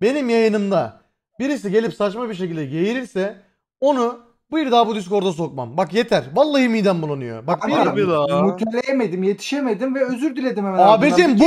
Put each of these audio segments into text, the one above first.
benim yayınımda birisi gelip saçma bir şekilde geğirirse onu bir daha bu Discord'a sokmam. Bak yeter. Vallahi midem bulanıyor. Bak bir Abi, la. Muteleyemedim, yetişemedim ve özür diledim hemen. Abicim bu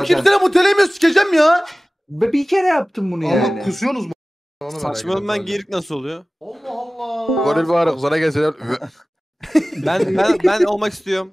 Bir kimsene muteleyemiyor sikeceğim ya. kere- bir kere yaptım bunu yani. Ama kusuyorsunuz mu? Onu merak Saçma ediyorum ben ben de. giyirik nasıl oluyor? Allah Allah. Goril bağırık sana gelseler. Ben ben ben olmak istiyorum.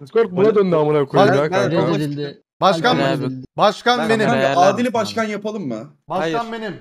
Discord buna döndü amına koyayım Ben- ya ben- kanka. Reddedildi. Başkan benim. abi. Başkan Ben- benim. ben- Kanka Beğenmem. adili başkan yapalım mı? Başkan Hayır. benim.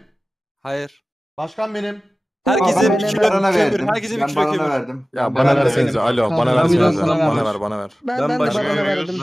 Hayır. Başkan benim. Herkese bir ben kilo Baran'a kömür. verdim. Herkese bir ben kilo Baran'a kömür. verdim. Ya bana Baran'a versenize. verdim. Alo bana Tamam, versenize. bana Bana ver. ver bana ver. Ben, Ben ben, de başka bana verdim.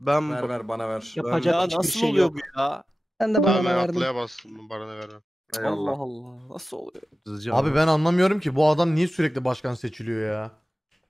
Ben Ver ver bana ver. Yapacak Ya hiçbir nasıl şey oluyor yok. bu ya? Ben de bana ben verdim. atlıya bastım. Bana ne vermem. Allah. Allah. Nasıl oluyor? Abi ben anlamıyorum ki bu adam niye sürekli başkan seçiliyor ya.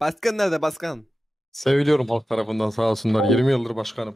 Başkan nerede başkan? Seviliyorum halk tarafından sağ olsunlar. 20 yıldır başkanım.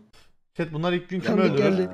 Chat bunlar ilk gün kimi Tanıdık öldürür? geldi.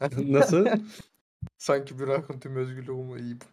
Nasıl? Sanki bir akın tüm özgürlüğümü yiyip.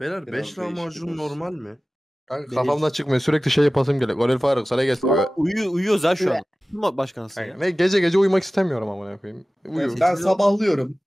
Beyler Biraz 5 lahmacun değişik normal mi? Kanka kafamdan çıkmıyor. Sürekli şey yapasım geliyor. Goril Faruk sana gelsin. Uyuyor, uyuyoruz ha şu an. Kim başkansın ya? Ve gece gece uyumak istemiyorum amına koyayım. Uyu. Ben sabahlıyorum.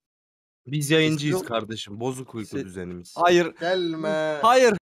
Biz yayıncıyız kardeşim. Bozuk uyku Se- düzenimiz. Hayır. Gelme. Hayır.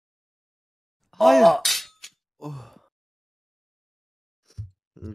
Hayır. Oh.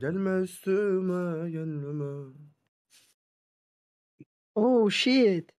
Gelme üstüme gelme. Oh shit.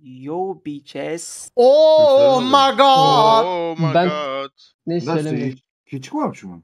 Yo bitches. Oh my god. Oh my Ben- god. Ne Nasıl söylemiyorum. hiç, hiç çıkmamış mı?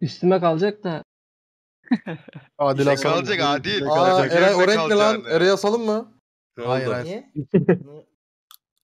Üstüme kalacak da. Adil asalım. kalacak adil. Aa Kalacak. Eray o Üzerinde renkli lan. kalacak. Eray asalım mı? Hayır oldu? hayır.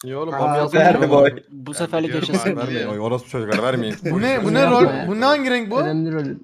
İyi oğlum. Aa, Abi verme asalım. boy. Bu seferlik biliyorum yaşasın. abi. Vermeyin. Oy, orospu çocuklar vermeyin. Bu ne bu ne rol? Bu ne hangi renk bu? Önemli rol.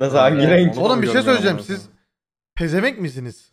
Nasıl hangi renk? Oğlum bir şey söyleyeceğim. Siz pezevenk misiniz?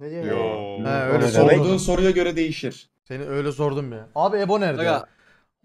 Yo. Oo. He öyle Sorduğun sordum. soruya göre değişir. Seni öyle sordum ya. Abi Ebo nerede? Aga,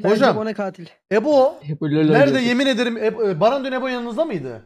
Bence Hocam. bu ne katil? Ebo nerede yemin ederim Ebo, e, Baran dün Ebo yanınızda mıydı?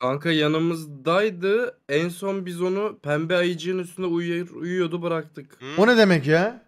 Kanka yanımızdaydı. En son biz onu pembe ayıcığın üstünde uyuyor, uyuyordu bıraktık. O ne demek ya?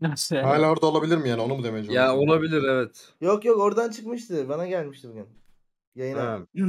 Nasıl? Hala orada olabilir mi yani onu mu demeye Ya olabilir evet. Yok yok oradan çıkmıştı. Bana gelmişti bugün. Yayına. Ha.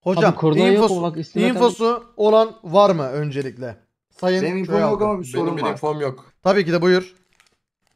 Hocam Abi kordon yok infosu, Bak infosu olan var mı öncelikle? Sayın Benim infom yok ama bir sorun Benim bir var. infom yok. Tabii ki de buyur.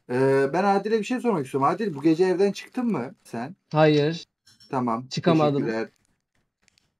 Ee, ben Adil'e bir şey sormak istiyorum. Adil bu gece evden çıktın mı sen? Hayır. Tamam. Çıkamadım. teşekkürler.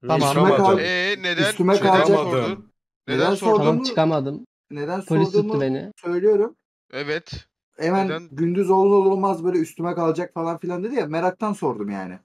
Tamam. Üstüme kal- Ee neden? Üstüme neden kalacak- sordun? Neden Neden sordun? Tamam Sorduğumu- çıkamadım. Neden Polis tuttu sorduğumu beni. söylüyorum. Evet. Hemen Neden? gündüz olur olmaz böyle üstüme kalacak falan filan dedi ya meraktan sordum yani.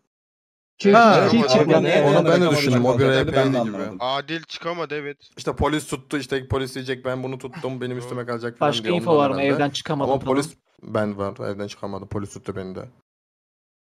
Çünkü Ha, kil ama- çıkmadı. Ama- Evet. Onu ben de düşündüm. O bir Ben de RP'ydi gibi. anlamadım. Adil çıkamadı evet. İşte polis tuttu işte polis diyecek ben bunu tuttum benim üstüme kalacak falan Başka diye info ondan var mı? herhalde. Evden çıkamadım Ama falan. polis ben var evden çıkamadım polis tuttu beni de.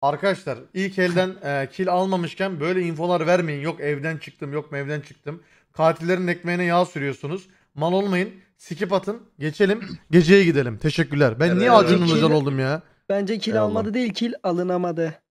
Arkadaşlar ilk elden e, kill almamışken böyle infolar vermeyin. Yok evden çıktım yok evden çıktım. Katillerin ekmeğine yağ sürüyorsunuz. Mal olmayın. Skip atın. Geçelim. Geceye gidelim. Teşekkürler. Ben niye Evet. Acun Ilıcalı oldum ya? Bence kil Eyvallah. almadı değil kil alınamadı.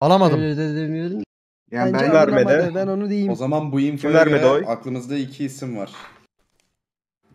Alamadım. Öyle de demiyorum. Yani Bence ben alınamadı. Ben onu diyeyim. O zaman bu infoya vermedi göre oy? aklımızda iki isim var.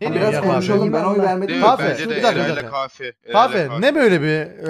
Ne diyorsun biraz ya konuşalım. Ben oy vermedim. Değil mi? Kahve, Bence bir de dakika, bir Eray'la dakika. kahve. Eray'la Kahve ne böyle bir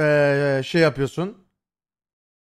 e, şey yapıyorsun?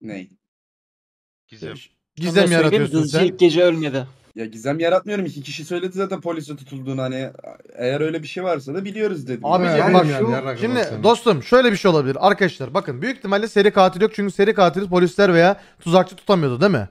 Ney? Gizem. Gizem yaratıyorsun sen. gece ölmedi. Ya gizem yaratmıyorum. İki kişi söyledi zaten polise tutulduğunu hani eğer öyle bir şey varsa da biliyoruz dedim. Abi Yani bak şu- yarrak Şimdi olsun. dostum şöyle bir şey olabilir. Arkadaşlar bakın büyük ihtimalle seri katil yok. Çünkü seri katili polisler veya tuzakçı tutamıyordu değil mi?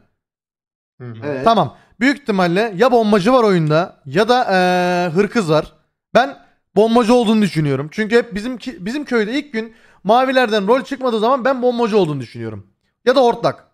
Hı hı. Evet. Tamam. Büyük ihtimalle ya bombacı var oyunda ya da eee hırkız var. Ben bombacı olduğunu düşünüyorum. Çünkü hep bizim bizim köyde ilk gün mavilerden rol çıkmadığı zaman ben bombacı olduğunu düşünüyorum. Ya da hortlak.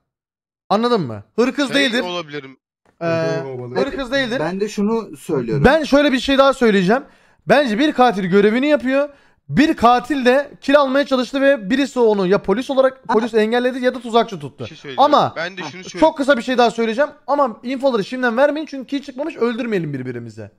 Anladın mı? Hırkız Fake değildir. olabilirim. Eee hırkız değildir. Ben de şunu söylüyorum. Ben şöyle bir şey daha söyleyeceğim. Bence bir katil görevini yapıyor. Bir katil de kill almaya çalıştı ve birisi onu ya polis olarak polis engelledi ya da tuzakçı tuttu. Bir şey söyleyeceğim. Ama ben de şunu söyleyeyim. Çok kısa bir şey daha söyleyeceğim ama infoları şimdiden vermeyin çünkü kill çıkmamış öldürmeyelim birbirimizi.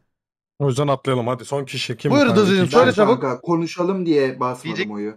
O yüzden atlayalım hadi son kişi kim? Buyur İki- söyle Ben çabuk. kanka konuşalım diye basmadım Diyecek- oyu.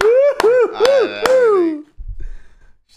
Ay, ay, ay.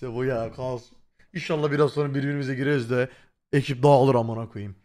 İşte bu ya kaos. İnşallah biraz sonra birbirimize gireriz de ekip dağılır amına koyayım.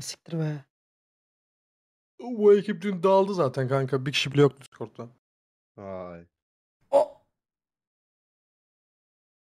Siktir be. Bu ekip dün dağıldı zaten kanka. Bir kişi bile yoktu Discord'da. Vay.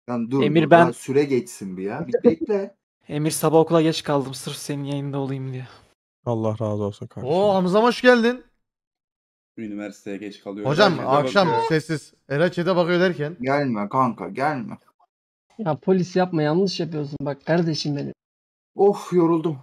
Lan dur, Emir ben- süre geçsin bir ya. Bir bekle. Emir sabah okula geç kaldım sırf senin yayında olayım diye. Allah razı olsun kanka. Oo Hamza hoş geldin. Üniversiteye geç kalıyorum. Hocam Herkese akşam bakıyor. sessiz. Era chat'e bakıyor derken. Gelme kanka gelme. Ya polis yapma yanlış yapıyorsun bak kardeşim benim. Of yoruldum.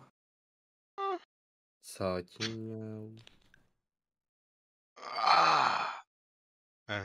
Sakin ya. Ah. Heh.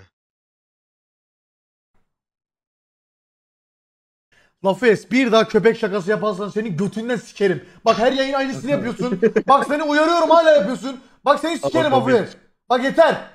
Lafes bir daha köpek şakası yaparsan senin götünden sikerim. Bak her yayın aynısını yapıyorsun. Bak seni uyarıyorum hala yapıyorsun. Bak seni sikerim. Lafes. Bak yeter.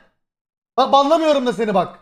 Bak banlamıyorum da seni bak.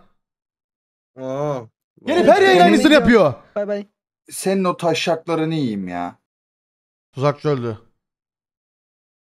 Aa. Gelip her yayın aynısını yapıyor. Bay bay. Senin o taşaklarını yiyeyim ya. Tuzakçı öldü.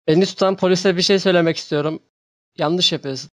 Beni tutan polise bir şey söylemek istiyorum. Yanlış yapıyorsun.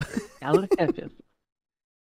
Yanlış yapıyorsun.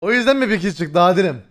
O yüzden mi bir kez çıktı Adil'im?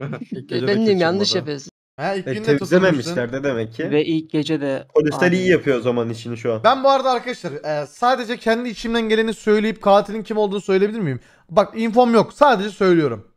Ben diyeyim yanlış yapıyorsun. Ha ilk E, günde temizlememişler de demek ki. Ve ilk gece de Polisler iyi yapıyor o zaman işini şu an. Ben bu arada arkadaşlar e, sadece kendi içimden geleni söyleyip katilin kim olduğunu söyleyebilir miyim? Bak infom yok. Sadece söylüyorum.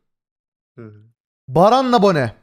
Baran'la Bone.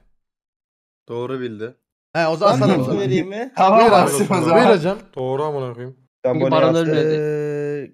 Doğru bildi. He o zaman sana. Buyur vereyim mi? Tamam abi. O Buyur zaman. hocam. Doğru amına koyayım. Ben Çünkü Baran ölmedi. Ee,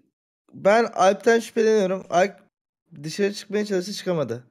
ben Alp'ten şüpheleniyorum. Alp dışarı çıkmaya çalıştı çıkamadı.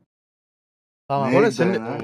Tamam. Ne? Bone Neyse senin ya.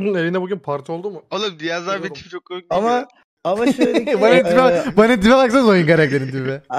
Oo. evinde bugün parti oldu mu? Oğlum Diyaz abi Biliyorum. tip çok komik Ama ama şöyle ki Bana tipe, bana tipe baksanız oyun karakterin tipi.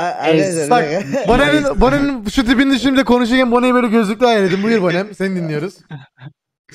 Bak. Bone'nin, Bone'nin şu tipini şimdi konuşurken Bone'yi böyle gözlükle hayal edin. Buyur Bone'm seni dinliyoruz.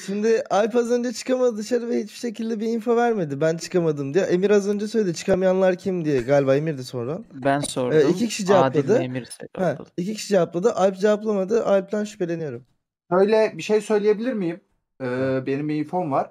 Şimdi Alp az önce çıkamadı dışarı ve hiçbir şekilde bir info vermedi. Ben çıkamadım diye. Emir az önce söyledi çıkamayanlar kim diye. Galiba Emir'di sonra. ben sordum. Ee, iki kişi cevapladı. Adil Emir Ha, cevapladı. iki kişi cevapladı. Alp cevaplamadı. Alp'ten şüpheleniyorum. Şöyle bir şey söyleyebilir miyim? Ee, benim bir infom var.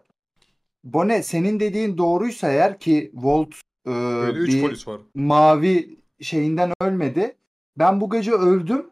Bone senin dediğin doğruysa eğer ki Volt e, Böyle 3 bir polis var. mavi şeyinden ölmedi. Ben bu gece öldüm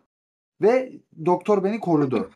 ve doktor beni korudu.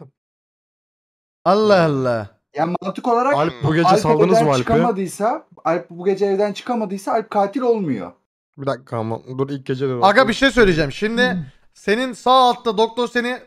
Allah Allah. Yani mantık olarak Alp bu gece Alp saldınız evden mı Alp'e? çıkamadıysa, Alp bu gece evden çıkamadıysa Alp katil olmuyor. Bir dakika ama dur ilk gece de. Aga bir şey söyleyeceğim. Şimdi senin sağ altta doktor seni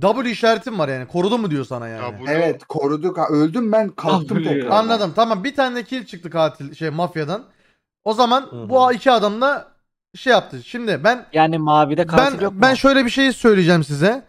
W işaretin var yani. Korudu mu diyor sana yani. Ya bunu Evet koruduk. Öldüm ben kalktım biliyor. tekrar. Anladım. Tamam bir tane de kill çıktı katil şey mafyadan. O zaman Hı bu iki adam da şey yaptı. Şimdi ben Yani mavide katil ben yok mu? ben şöyle bir şey söyleyeceğim size.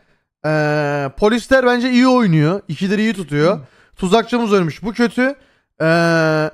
Ee, polisler bence iyi oynuyor. İkileri iyi tutuyor. Tuzakçımız ölmüş. Bu kötü. Ee,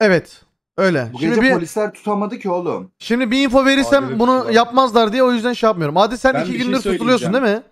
evet. Öyle. Bu Şimdi gece bir polisler tutamadı ki oğlum. şimdi bir info verirsem Adil'i bunu tutuyorlar. yapmazlar diye o yüzden şey yapmıyorum. Hadi sen Ben iki bir şey gündür tutuluyorsun değil mi?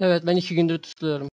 Evet ben iki gündür tutuluyorum.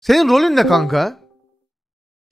Senin rolün ne kanka?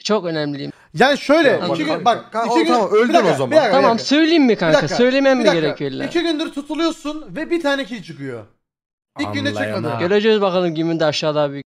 Çok önemliyim. Yani şöyle Ya iki bak gün kanka, bak kanka, iki o gün tamam, öldün bir dakika, o zaman. bir dakika, bir Tamam dakika. söyleyeyim mi Bir kanka? dakika, Söylemem bir mi dakika. gerekiyor illa? İki gündür tutuluyorsun ve bir tane kill çıkıyor. İlk günde çıkmadı. Göreceğiz bakalım kimin de aşağıda büyük.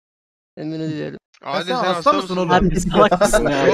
Emin ediyorum. Adil sen sen hasta mısın oğlum? Hadi salak mısın ya? Yo,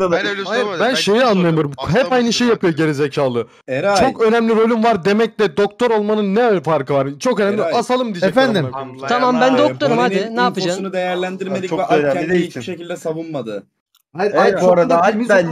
ben, ben öyle Hayır sormadım. ben şeyi anlamıyorum. Hasta Hep aynı şey Adil? yapıyor gerizekalı. Eray. Çok önemli rolüm var demekle doktor olmanın ne farkı var? Çok önemli. Eray. Asalım diyecekler. Efendim? Tamam ben doktorum hadi ne yapacaksın? infosunu değerlendirmedik Çok ve Alp kendini hiçbir ki. şekilde savunmadı. Hayır, Evet Alp bu arada da Alp bence.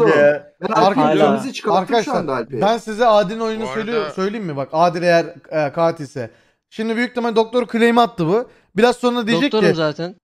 şu anda Alp'i. ben size Adil'in arada- söyleyeyim mi? Bak Adil eğer e, katilse. Şimdi büyük ihtimal doktor claim attı bu. Biraz sonra diyecek Doktorum ki zaten.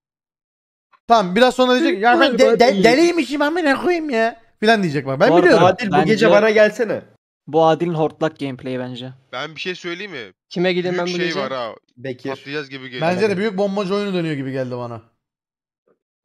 Tamam biraz sonra diyecek ya ben de, de, deliymişim amına koyayım ya. Filan diyecek bak. Ben Bu biliyorum. Adil bu Bence- gece bana gelsene. Bu Adil'in hortlak gameplay'i bence. Ben bir şey söyleyeyim mi? Kime gideyim ben Büyük bu şey gece? var ha. Bekir. Patlayacağız gibi geliyor. Bence de büyük bombacı oyunu dönüyor gibi geldi bana.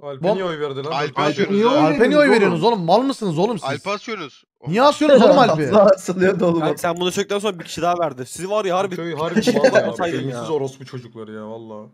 Alp'e Bom- niye oy verdi lan? Alp'e asıyorsunuz ha. oy veriyorsunuz oğlum? Mal mısınız oğlum siz? Alp'e asıyorsunuz. Niye asıyorsunuz oğlum Alp'i? Allah asılıyor da oğlum. Sen bunu söktükten sonra bir kişi daha verdi. Siz var ya harbi. Köy harbi valla ya. Beyinsiz orospu çocukları ya valla.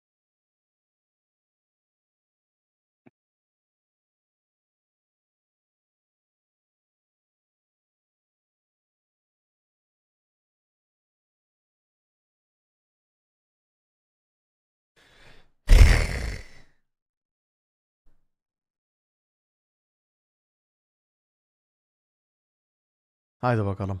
Haydi bakalım.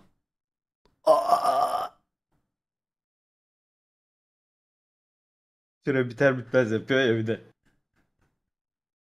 Süre biter bitmez yapıyor ya bir de.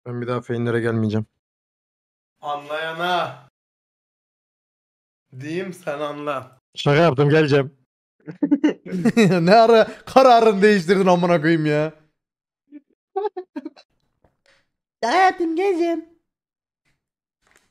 Ben bir daha Feynlere gelmeyeceğim. Anlayana. Diyeyim sen anla. Şaka yaptım geleceğim. ne ara kararını değiştirdin amına koyayım ya. Hayatım gezim.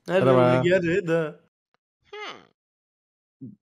Merhaba.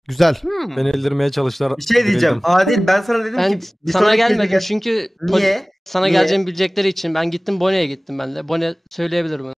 Güzel. Beni öldürmeye çalıştılar. Bir şey diyeceğim. Adil ben sana dedim Ben ki bir sana gelmedim gel- çünkü Niye? sana Niye? geleceğimi bilecekleri için ben gittim Bone'ye gittim ben de. Bone söyleyebilir bunu.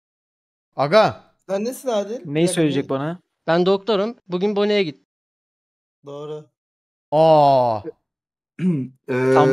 Aga. Sen nesin Adil? Neyi dakika, söyleyecek ne- bana? Ben doktorum. Bugün Bone'ye gittim. Doğru. Aa. Ee, Tam-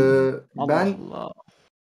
ben Allah Allah.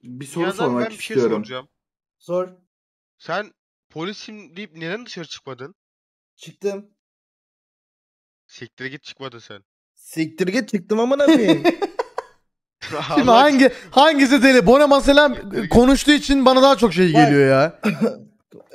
bir soru Yazan sormak ben bir şey istiyorum. soracağım. Sor. Sen polisim deyip neden dışarı çıkmadın? Çıktım. Siktir git çıkmadın sen. Siktir git çıktım amına koyayım. Şimdi Allah- hangi hangisi deli? Bone mesela konuştuğu için bana daha çok şey geliyor ya.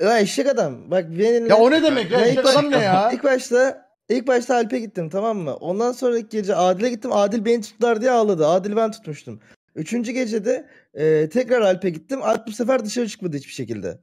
ya eşek adam. Bak benim Ya o ne demek ya? Ya İlk ilk adam ne ya? İlk başta ilk başta Alp'e gittim tamam mı? Ondan sonraki gece Adil'e gittim. Adil beni tuttular diye ağladı. Adil'i ben tutmuştum. Üçüncü gecede e, tekrar Alp'e gittim. Alp bu sefer dışarı çıkmadı hiçbir şekilde.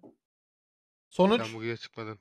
Sonuç Sen bu gece çıkmadın.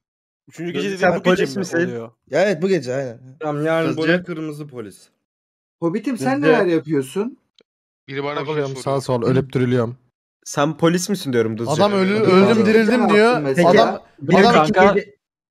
Üçüncü gece Sen dediğin bu gece polis mi misin? oluyor? Ya evet bu gece aynen. Tamam yani Hızlıca. Bone kırmızı polis. Hobbit'im sen Bizde- neler yapıyorsun? Biri bana bir şey Takılıyorum soruyor. sağ sol ölüp diriliyorum. Sen polis misin diyorum Dızcı. adam ölü, Peki, öldüm dirildim diyor. mesela. Adam Bir adam kanka-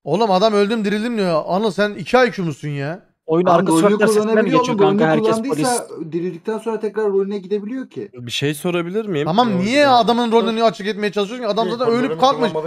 oğlum adam öldüm dirildim diyor. Anıl sen 2 IQ musun ya? Oyun arka rolünü sokaklar sesinden mi kullanabiliyor geçiyor ama rolünü kanka? Herkes polis. kullandıysa dirildikten sonra tekrar rolüne gidebiliyor ki. Bir şey sorabilir miyim? Tamam niye adamın rolünü açık etmeye çalışıyorsun ki? Adam İyi, zaten ölüp ki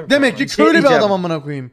Demek ki şey köylü bir diyeceğim. adam amına koyayım.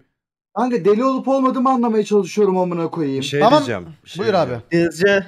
Kanka deli olup olmadığımı anlamaya çalışıyorum amına koyayım. Bir şey Tamam, diyeceğim. bir şey Buyur abi. diyeceğim.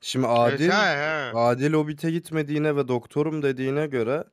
Şimdi Adil ha. Adil Hobbit'e gitmediğine ve doktorum dediğine göre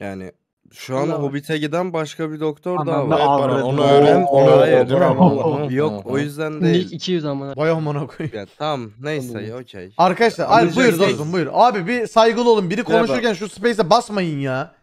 yani şu an var. Hobbit'e giden başka bir doktor daha Ananı var. Evet, avradım. Baran, onu Oo, öğren. Onu Hayır. Yok o yüzden Nick değil. 200 amına. Vay amına koyayım. Ya, tamam neyse okey. Arkadaşlar Anlayacak buyur dostum buyur. Abi bir saygılı olun. Biri Merhaba. konuşurken şu space'e basmayın ya.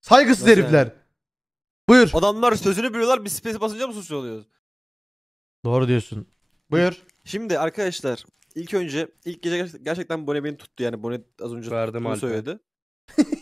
Saygısız Nasıl herifler. Buyur. Adamlar sözünü biliyorlar biz space basınca mı suçlu oluyoruz? Doğru diyorsun. Buyur. Şimdi arkadaşlar ilk önce ilk gece ger- gerçekten Bone beni tuttu yani Bone az önce Verdim Alp'e. söyledi.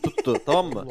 tuttu tamam mı?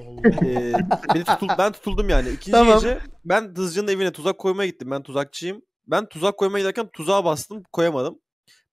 Ee, beni tutul, ben tutuldum yani. İkinci Tamam. gece ben Dızcı'nın evine tuzak koymaya gittim. Ben tuzakçıyım. Ben tuzak koymaya giderken tuzağa bastım koyamadım.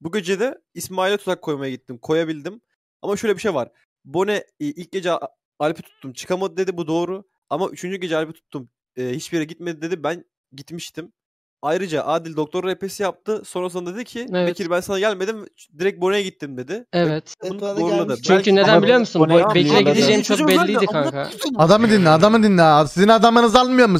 Bu gece de İsmail'e tuzak koymaya gittim. Koyabildim. Ama şöyle bir şey var. Bone e, ilk gece A- Alp'i tuttum. Çıkamadı dedi bu doğru. Ama üçüncü gece Alp'i tuttum. E, hiçbir yere gitmedi dedi. Ben gitmiştim. Ayrıca Adil doktor RP'si yaptı. Sonrasında dedi ki Evet. Bekir ben sana gelmedim. Direkt Bone'ye gittim dedi. Evet. Bunu doğruladı. Çünkü Belki- neden biliyor musun? Bekir'e gideceğim çok belliydi kanka. Adamı dinle adamı dinle. Sizin adamınız almıyor mu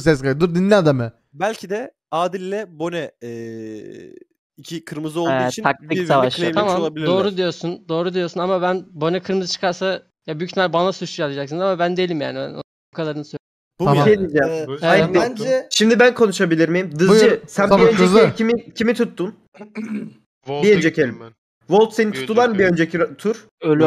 ses kaydı? Dur dinle adamı. Belki de Adil'le Bone eee, iki kırmızı olduğu Ee, için taktik savaşı. Tamam doğru diyorsun. Doğru diyorsun ama ben Bone kırmızı çıkarsa ya büyük ihtimal bana suçlayacaksınız ama ben değilim yani. O kadarını söyleyeyim. Bu Tamam. Bir şey diyeceğim. Ee, Hayır, yani bir- bence Şimdi ben konuşabilir miyim? Dızcı Buyur. sen Tamam, bir önceki hızlı. el kimi, kimi tuttun? Bir önceki gittim el. ben. Volt seni Bir mı bir önceki tur? Ölü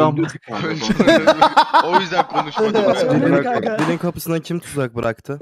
ama. o yüzden konuşmadım ben. Dilin, kapısına kim tuzak bıraktı?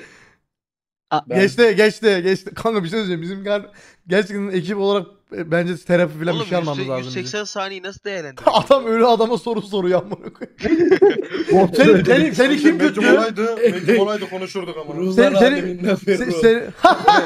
Ben- Geçti geçti geçti. Kanka bir şey söyleyeceğim. Bizim ger- gerçekten ekip olarak e, bence terapi falan bir Oğlum şey almamız 100 lazım. bizim. 180 saniyeyi nasıl değerlendiriyorsun? Adam ölü adama soru soruyor amına koyayım. seni, seni, seni kim Belki tutuyor? olaydı, belki olaydı konuşurduk ama. Sen, seni, sen, sen,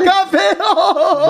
kahve.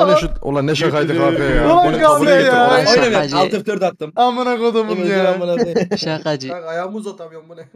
Bu ne şu, ulan ne şakaydı kahve ya. Ulan Bu ne kahve kabul ya. ulan Aynen. Şakacı. Alt F4 attım. Amına kodumun Emre'cim ya. amına koyayım. Şakacı. Kanka ayağımı uzatamıyorum bu ne?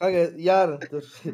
Kanka yarın dur.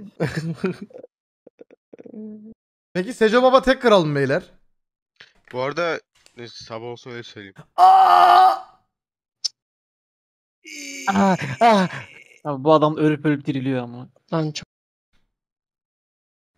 Peki Seco Baba tek kralım beyler. Bu arada neyse sabah olsun öyle söyleyeyim. Aa! Ah, ah. Abi bu adam ölüp ölüp diriliyor ama. Lan çok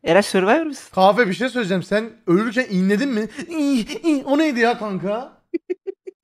Eray Survivor mısın? Kahve bir şey söyleyeceğim. Sen ölürken inledin mi? İy, iy. O neydi ya kanka?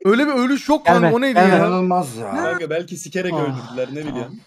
Öyle bir ölüş yok kanka. Gelme, O neydi gelme. ya? İnanılmaz ya. Kanka belki sikerek Ah. öldürdüler ne bileyim.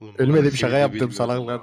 Oğlum, Ölmedi bir şaka yaptım salaklar.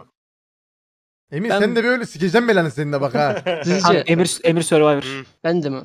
Emin Ben- sen de böyle sikeceğim belanı senin de bak ha. Abi, sizce Emir, Emir Survivor. Hı. ben de mi?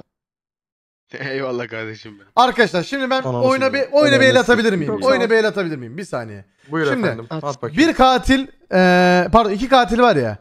Eyvallah kardeşim ben. Arkadaşlar şimdi ben Ananı oyuna bir sikeyim. oyuna bir el Ananı atabilir miyim? Çok Oyuna bir el atabilir miyim? Bir saniye. Buyur Şimdi, efendim. at. At bakayım. Bir katil eee, pardon iki katil var ya.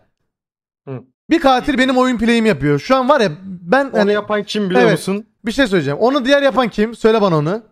Hı. Bir katil benim oyun play'imi yapıyor. Şu an var ya ben Onu hani yapan kim biliyor Evet. musun? bir şey söyleyeceğim. Onu diğer yapan kim? Söyle bana onu.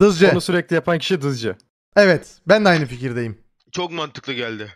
Dızcı. Onu sürekli yapan kişi Dızcı. Evet. Ben de aynı fikirdeyim. Çok mantıklı geldi.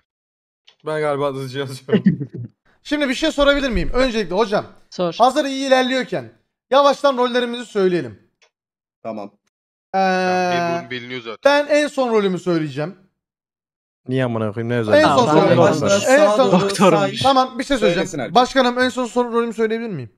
Ben galiba Dızcı yazıyorum. Şimdi bir şey sorabilir miyim? Öncelikle hocam Sor. hazır iyi ilerliyorken yavaştan rollerimizi söyleyelim. Tamam. Ee, rolüm biliniyor zaten. ben en son rolümü söyleyeceğim. Niye amına koyayım ne En özel? son Tamam, soru. başla. En son Doktormuş. Tamam bir şey söyleyeceğim. Söylesin herkes. Başkanım en son son rolümü söyleyebilir miyim?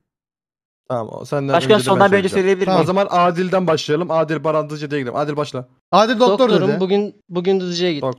Tamam o senden Başkan önce de ben sondan bir önce söyleyeceğim. söyleyebilir Tamam. O miyim? zaman Adil'den başlayalım. Adil Baran Dızcı diye gidelim. Adil başla. Adil doktor Doktorum dedi. bugün bugün Düzce'ye gittim. Dok-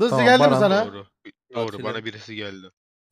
Hızlı Tamam, geldi mi Baran sana? Doğru. Doğru bana birisi geldi.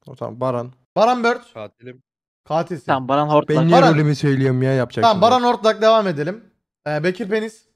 O tamam Baran. Baran Bört. Katilim. Katilsin. Tamam Baran Hortlak. Ben niye Baran. rolümü söylüyorum ya yapacak Tamam. Baran Ortlak devam edelim. Ee, Bekir Penis.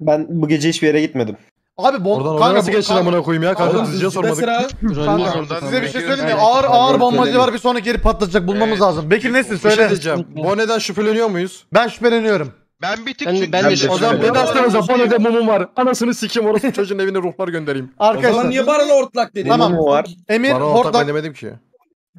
Ben bu gece hiçbir yere gitmedim. Abi bom Oradan kanka, nasıl geçtin amına koyayım ya? Kanka Dızcı'da sormadık. sıra. Kanka, Size bir şey söyleyeyim mi? Ağır ağır bombacı var bir sonraki yeri patlatacak bulmamız Evet. lazım. Bekir nesin Bir şey söyle. diyeceğim. Bone'den şüpheleniyor muyuz? Ben şüpheleniyorum. Ben bir tık Ben de- çünkü... ben de Ben de şaşırdım. O zaman beni aslanıza Bone'de mumum var. Anasını sikeyim orası çocuğun evine ruhlar göndereyim. O zaman Arkadaşlar niye bana ortlak dedin? Tamam. Mumum var. Emir Baran ortak ben Hortlak. demedim ki.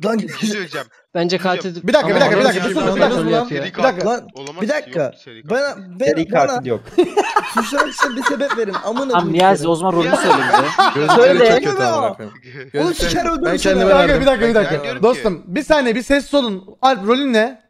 Lan Bir şey söyleyeceğim. Bence katil... Bir dakika, bir Ama dakika, bir bana dakika, bir dakika. yapıyor. Seri Bir dakika. lan Olamaz bir ki, dakika. yok seri katil. bana Seri ben, bana katil yok. suçlamak için bir sebep verin. Amına koyayım Niyazi o zaman rolünü söyle bize. Gözleri Söyle. çok kötü amına koyayım. Oğlum Gözleri- siker Ben kendime. Bir dakika, verdim. bir dakika, bir Ben dakika. diyorum ki- Dostum bir saniye bir sessiz olun. Alp rolün ne?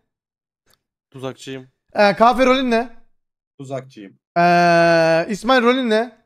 Tuzakçıyım. Ee, Kafe rolün ne? Tuzakçıyım. Ee, İsmail rolün ne?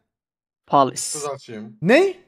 Polis. Tuzakçıyım. Ney?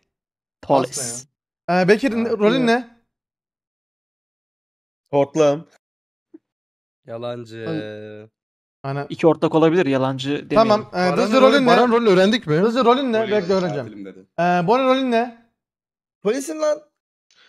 Polis. Ee, Bekir Ha, rolün ne? Hortlağım. Yalancı. Ana. İki ortak olabilir yalancı demeyelim. Tamam. Ee, rolü- rolün ne? Baran rolünü öğrendik mi? Hızlı rolün ne? Bekle öğreneceğim. Katilim dedi. Ee, Bonnie rolün ne? Polisim lan.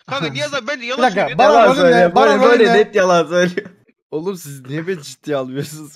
Kanka niye zaten ben Bir yalan dakika. söylüyorum. Baran rolün ne? Baran rolün ne? net yalan söylüyor. Oğlum siz niye beni ciddiye almıyorsunuz?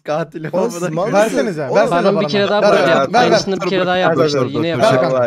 Oğlum siz mal? Versenize. Oğlum, Versene Baran bir kere daha Ver, böyle ver, ver, ver. Bir kere daha yaptı işte. Yine Ver tamam.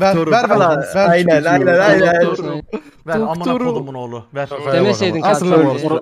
Ver, ver. Ver. Aynen aynen aynen. Ver amına kodumun oğlu. Ver. Ver Demeseydin bu.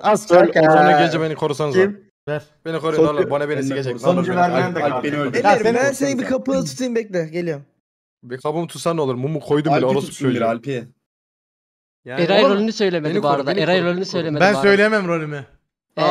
Asıl. Kanka. Sonra gece beni korusanız. Kim? Ver. Beni koruyun oğlum. Bana beni Ben sikecek. Sonucu vermeyen de Alp kaldı. beni öldürdü. Ya Emir seni ben seni bir kapıda tutayım bekle. Geliyorum. Bir kabımı tutsan ne olur? Mumu koydum bile orası söylüyor. Alp'i. Eray Oğlum, rolünü söylemedi bu arada. Eray rolünü söylemedi Ben bu arada. söyleyemem rolümü. Ee,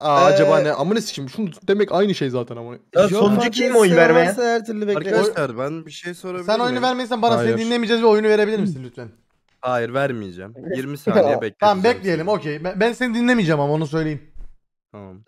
Aa Ee, acaba ne? Amına sikeyim. Şunu demek aynı şey zaten ama. Ya Yok, fark kim oy vermeyen? varsa Her türlü. Arkadaşlar ben bir şey sorabilir Sen oyunu miyim? vermeysen bana seni dinlemeyeceğiz ve oyunu verebilir misin lütfen? Hayır vermeyeceğim. 20 saniye bekleteceğim. Tamam bekleyelim seni. okey. Ben, ben seni dinlemeyeceğim ama onu söyleyeyim. Tamam.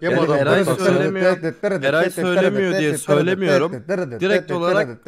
Ya Yani Eray söylemiyor. Eray söylemiyor diye söylemiyorum. Direkt olarak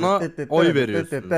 bana oy veriyorsunuz.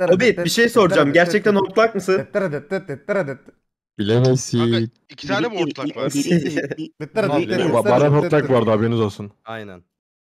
Abi bir şey soracağım. Gerçekten hortlak mısın? Kanka Bilemezsin. iki tane mi ortak var? Baran hortlak vardı haberiniz olsun. Aynen.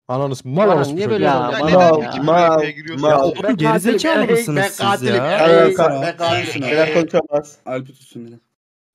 Ananız mal orospu niye böyle Ya, ya? Ya Mal- mal- mal. Oğlum gerizekalı mısınız siz ya? Evet, Ben abi. Beyler konuşamaz. Alp'i tutsun beni.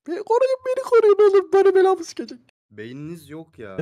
Beni koruyun beni koruyun oğlum. Bana belamı sikecek. Beyniniz yok ya.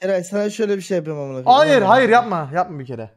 Eray sana şöyle bir şey yapıyorum amına koyayım. Hayır hayır yapma. Yapma bir kere.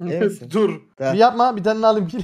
Dur. Bir yapma bir tane alayım ki.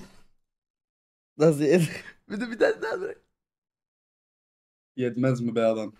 Nasıl yedin? Bir de bir tane daha bırak. Yetmez mi be adam?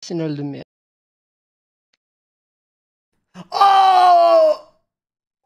Kesin öldüm ya. Aa!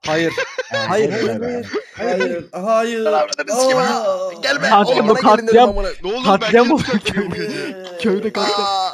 Hayır. Hayır. Hayır. Hayır. Hayır. Aa! Gelme. Katliam bu katliam. Ne olur Katliam bu. Köyde katliam.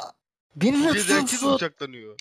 Bu gece herkes bıçaklanıyor.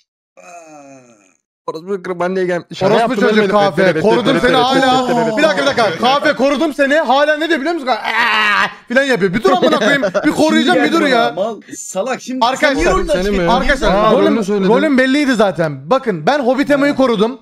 Orospu kırbanlıya gelmiş. Şaka Orospu yaptım, çocuk kahve. Korudum seni hala. Bir dakika bir dakika. Kahve korudum seni. Hala ne diyor biliyor musun? Filan yapıyor. Bir dur amına koyayım. Bir koruyacağım bir dur ya. Mal salak şimdi. Arkadaşlar, niye Arkadaşlar rolüm, belliydi zaten. Bakın ben Hobbit Emo'yu korudum.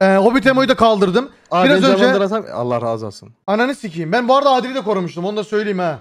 Ee, Hobbit Emo'yu da kaldırdım. Aa, Biraz ben önce- Allah razı olsun. Ananı sikeyim. Ben bu arada Adil'i de korumuştum. Onu da söyleyeyim ha.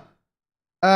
Ee,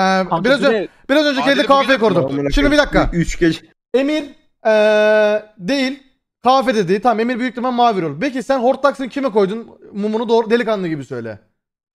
biraz, bir önce, biraz önce kendi bugün- korudum. Şimdi bir dakika. Üç gece. Emir ee, değil. Kahve de değil. Tamam Emir büyük ihtimal mavi rol. Peki sen hortlaksın kime koydun? Mumunu doğru delikanlı gibi söyle.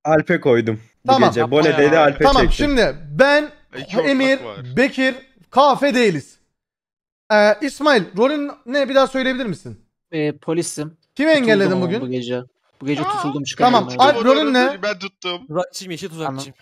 Alp'e koydum. Bu Tamam. gece. Ya. dedi Alp'e tamam çektim. şimdi ben İki ortak Emir, var. Bekir, kahve değiliz. Ee, İsmail rolün ne bir daha söyleyebilir misin? e, polisim. Kimi engelledin bugün? Bu gece. Bu gece tutuldum Tamam, çıkardım. Alp rolün ne? Ben tuttum. Tuzakçıyım yeşil tuzakçıyım.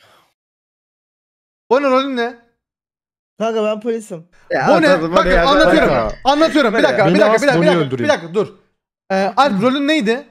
Bonnie rolün ne? Kanka ben polisim. Ya, Bu ne? Bakın Bone ya. anlatıyorum. Kanka. Anlatıyorum. Bir dakika, bir dakika, as, bir dakika, bir dakika, bir dakika, dur. Ee, Alp rolün neydi?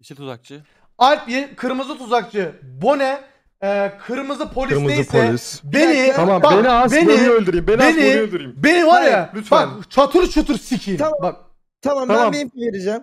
Yeşil tuzakçı. Alp ye- kırmızı tuzakçı. Bone e, kırmızı polis Kırmızı neyse polis. beni Tamam bak, beni as beni, öldüreyim. Beni, as beni- Bonnie'yi öldüreyim. beni var ya Hayır, lütfen. bak çatır çutur sikeyim. Tamam. Bak Tamam, Tamam. ben bir vereceğim.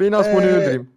Beni as Ee, öldüreyim.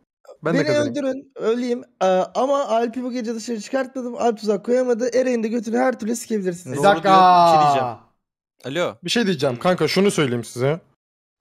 Ben de Beni kazanayım. öldürün, öleyim. Ee, ama Alp'i bu gece dışarı çıkartmadım. Alp tuzak koyamadı. Eren'i de götürün her türlü sikebilirsiniz. Bir Doğru dakika. diyor, bir şey diyeceğim. Alo. Bir şey diyeceğim kanka şunu söyleyeyim size.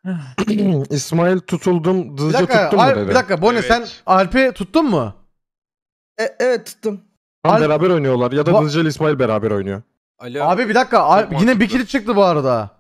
İsmail tutuldum, Bir dızcı dakika, tuttum mu Alp, dedi. bir dakika Bone sen Evet. Alp'i tuttun mu? E- evet tuttum. Tam Alp- beraber oynuyorlar ya da Va- Dızcı ile İsmail beraber oynuyor. Alo. Abi bir dakika Alp, yine bir kilit çıktı bu arada.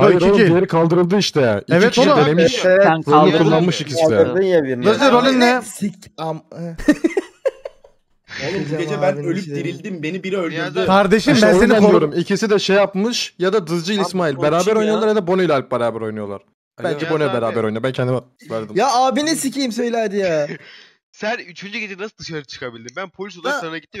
Hayır iki oğlum kill. diğeri kaldırıldı işte. İki Evet kişi oğlum. denemiş. Sen Rolü kaldırdın. kullanmış ikisi de. Kaldırdın ya birini. Dızcı rolün ne? Sik am. eh. Oğlum bu gece ben ölüp şey dirildim. Beni biri öldürdü. Kardeşim İşte ben o seni yüzden korum. diyorum. İkisi de şey yapmış ya da Dızcı ile Abi, İsmail beraber oynuyorlar ya da Bono ile Alp beraber oynuyorlar. Bence Ya Bono ile abi. beraber oynuyor. Ben kendime verdim. Ya abini sikeyim söyle hadi ya. Sen üçüncü gece nasıl dışarı çıkabildin? Ben polis Ha, odasına gittim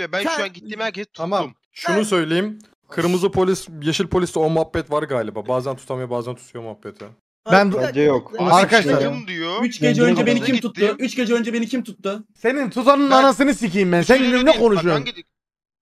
ve ben sen- şu an gittiğim herkesi tuttum. Tamam. Şunu söyleyeyim. Kırmızı polis, yeşil poliste o muhabbet var galiba. Bazen tutamıyor, bazen tutuyor muhabbeti. Ben- Bence yok. Arkadaşlar- diyor. 3 gece önce beni kim tuttu? 3 gece önce beni kim tuttu? Senin tutanın Ben- anasını sikeyim ben. Sen Üçüncü ne değil, bak konuşuyorsun? hangi-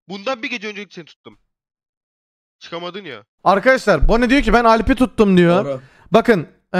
Bundan bir gece önce seni tuttum. Çıkamadın ya. Arkadaşlar Bone diyor ki ben Alp'i tuttum diyor. Doğru. Bakın eee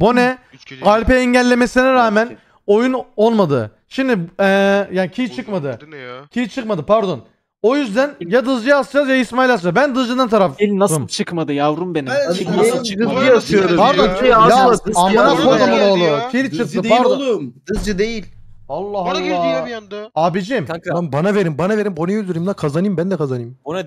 Bone Üç gece. Alp'i engellemesine rağmen oyun olmadı. Şimdi eee yani kill çıkmadı. Adı ne ya? Kill çıkmadı pardon. O yüzden ya Dızcı'ya asacağız ya İsmail asacağız. Ben Dızcı'dan taraf. El nasıl çıkmadı yavrum benim? Ben- nasıl Ben- çıkmadı? Dızcı asıyoruz Pardon. ya. Ya Dızcı amına asla. kodumun Geldi oğlu. ya. Kill Dızcı çıktı değil pardon. oğlum. Dızcı değil. Allah Bana girdi ya bir Allah. anda. Abicim. Kanka Lan bana verin, bana verin. Bono'yu öldüreyim lan kazanayım ben de kazanayım. Bone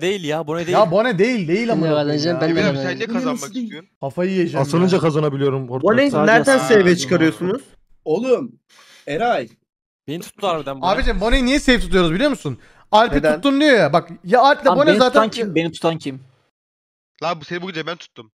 değil ya. Bone değil. Ya Bone değil değil ama. Ne kazanacağım, ben de Emir abi sen ne kazanmak istiyorsun? Kafayı yiyeceğim. Asılınca ya. kazanabiliyorum. Ortak. Bone'yi Sadece nereden SV çıkarıyorsunuz? Oğlum. Eray. Beni tuttu harbiden Bone. Abicim Bone'yi niye safe tutuyoruz biliyor musun? Alp'i Neden? tuttun diyor ya. Bak ya Alp'le Lan Bone beni zaten tutan kim? Beni tutan kim? Lan bu seni bu gece ben tuttum.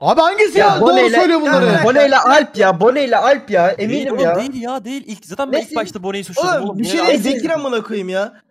Abi hangisi ya? Ya Doğru Bone'yle- söylüyor bunları. Ya Bone ile Alp ya. Bone ile Alp ya. Değil Eminim oğlum, ya. Değil ya değil. İlk, zaten ben Neyse. ilk başta Bone'yi suçladım oğlum. Oğlum bir şey ya? değil Bekir amına koyayım ya.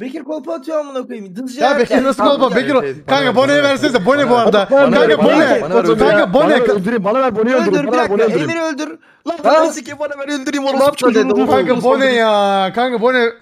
Bekir kolpa atıyor amına koyayım. Dızcı Ya Bekir nasıl kolpa? Bekir Kanka Bone'ye versenize. Bone bu arada. Kanka Bone. Kanka Bone. Bana ver Bono'yu Öldür öldüreyim. bir dakika. Emir öldür. Lan bana sikeyim bana ver öldüreyim oğlum. Orospu çocuğunu Kanka Bone ya. Kanka Bone.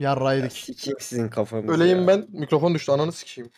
Yarraydık. Sikeyim sizin kafanızı Öleyim ben. Mikrofon düştü. Ananı sikeyim.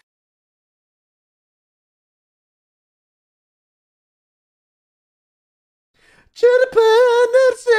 Çırpınırsa.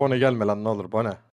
Bone gelme lan ne olur Bone.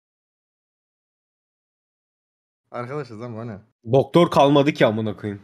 Arkadaşız lan Bone. Doktor kalmadı ki amına koyayım.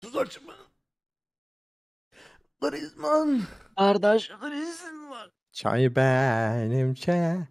Tuzakçı mı? Karizman. Kardeş krizim var. Çay benim çay.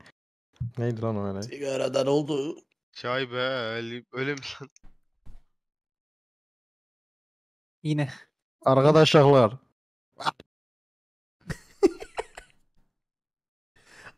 Neydi lan o öyle? Sigaradan oldu. Çay be. Öyle mi lan? Yine. Arkadaşlar.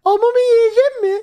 Amamı yiyeceğim mi?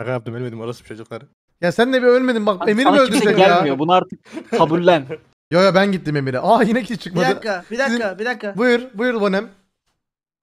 Şaka yaptım ölmedim orası çocuklar. Ya sen de bir ölmedin bak Abi Emir'i mi öldürsek ya? gelmiyor. Bunu artık kabullen. Yo yo ben gittim Emir'e. Aa yine ki Bir çıkmadı. dakika, bir dakika, bir dakika. Buyur buyur Bonem.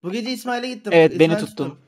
Bu gece İsmail'e gittim. Evet beni İsmail tuttun. tuttum.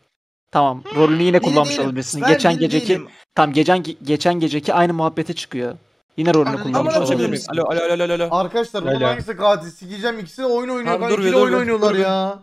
Tamam. Rolünü yine kullanmış olabilirsin. Ben geçen geceki değilim. tam geçen geçen geceki aynı muhabbete çıkıyor. Yine rolünü kullanmış olabilirsin. Alo alo alo alo. alo. Arkadaşlar bunun hangisi katil? Sikeceğim ikisi de oyun oynuyor. Tamam, dur bir, dur oyun bir, oynuyorlar dur bir. ya.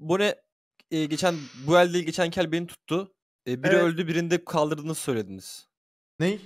Bone e, geçen bu el değil geçen kel beni tuttu. E, biri Evet. öldü birinde kaldırdığını söylediniz. Ney?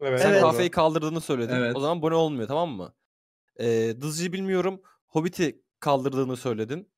Evet. Sen Evet. kafeyi kaldırdığını söyledin. Evet. O zaman Bone olmuyor tamam mı? E, Dızcı'yı bilmiyorum. Hobbit'i kaldırdığını söyledin.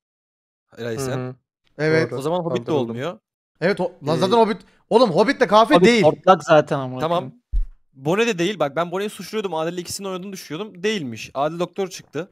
Eray sen. Evet. O zaman Hobbit de Kaldırıldım. olmuyor. Evet o, lan Ee, zaten Hobbit. Oğlum Hobbit de kafe Abi değil. Hortlak zaten ama. Tamam. Bone de değil. Bak ben Bone'yi suçluyordum. Adil'le ikisinin oynadığını düşünüyordum. Değilmiş. Adil doktor çıktı.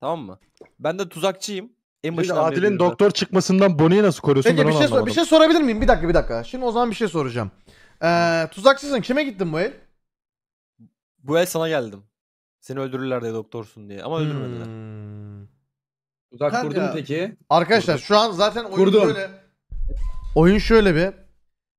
Tamam mı? Ben de tuzakçıyım. En Şimdi başından beri Adil'in diyorum zaten. doktor çıkmasından Bonnie'yi nasıl koruyorsun Peki ben bir onu şey, sor- anlamadım. bir şey sorabilir miyim? Bir dakika bir dakika. Şimdi o zaman bir şey soracağım. Ee, tuzakçısın. Kime gittin bu el? Bu el sana geldim. Seni öldürürler diye doktorsun diye. Ama öldürmediler. Hmm. Uzak Kanka. kurdun peki. Arkadaşlar şu an zaten oyun Kurdum. şöyle. Oyun şöyle bir.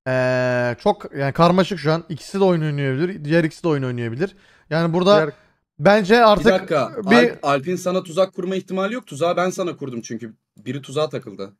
Ee, çok yani karmaşık şu an. İkisi de oyun oynayabilir. Diğer ikisi de oyun oynayabilir. Yani burada Diğer- bence Bir artık dakika. bir Alp- Alp'in sana tuzak kurma ihtimali yok. Tuzağı ben sana kurdum çünkü. Biri tuzağa takıldı.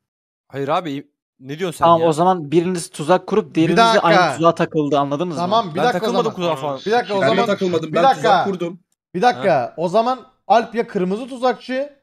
Hayır abi ne diyorsun sen Tamam ya? o zaman biriniz tuzak kurup diğeriniz de dakika. aynı tuzağa takıldı anladınız mı? tamam bir ben dakika o takılmadım zaman. falan. Bir dakika o ben zaman. de takılmadım. bir Ben dakika. tuzak kurdum. Bir dakika. O zaman Alp ya kırmızı tuzakçı.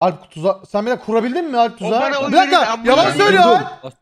Alp tuzak. Sen bir dakika kurabildin mi Alp tuzağı? bana onu Bir dakika. dedi, Yalan söylüyor. Alp.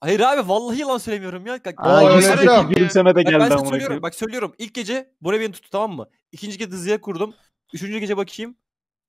Hayır abi vallahi yalan söylemiyorum ya. Bak, Aa, öyle şey yok. gülümseme de Bak geldi ben size amına söylüyorum. koyayım. Bak söylüyorum. İlk gece Bora beni tuttu tamam mı? İkinci gece Dızı'ya kurdum. Üçüncü gece bakayım.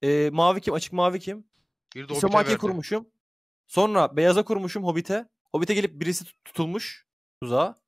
Ee, mavi kim? Açık mavi kim? Bir de Maki'yi verdi. kurmuşum. Sonra Beyaz'a kurmuşum Hobbit'e. Hobbit'e gelip birisi tut- tutulmuş tuzağa.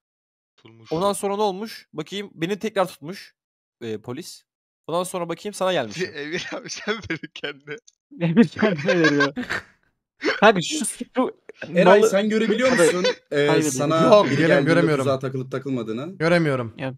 Tutulmuş. Ondan sonra ne olmuş? Bakayım beni tekrar tutmuş e, polis. Ondan sonra bakayım sana gelmiş. Emir abi sen verin kendine. Emir kendine veriyor. Kanka şu şu Eray malı- sen görebiliyor musun? Ee, sana Yok, biri geldiğinde göremiyorum. tuzağa takılıp takılmadığını. Göremiyorum. Ya-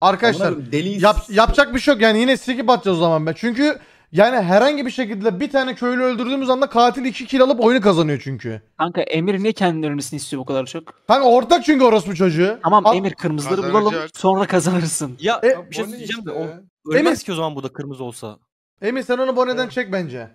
Arkadaşlar Amına deli yap, yapacak bir şey yok yani yine skip atacağız o zaman ben. Çünkü yani herhangi bir şekilde bir tane köylü öldürdüğümüz anda katil 2 kill alıp oyunu kazanıyor çünkü. Kanka Emir niye kendini ölmesini istiyor bu kadar çok? Kanka ortak çünkü orospu çocuğu. Tamam Al- Emir kırmızıları Kazanacak. bulalım sonra kazanırsın. Ya E, bir şey söyleyeceğim de işte? o ölmez Emir- ki o zaman bu da kırmızı olsa. Emin sen onu boneden çek bence.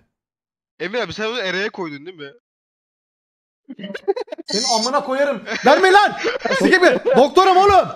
Emir abi sen onu Eray'a koydun değil mi? Senin amına koyarım. Verme lan. Skip mi? Doktorum oğlum.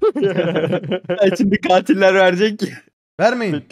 Şimdi katiller verecek ki. Vermeyin.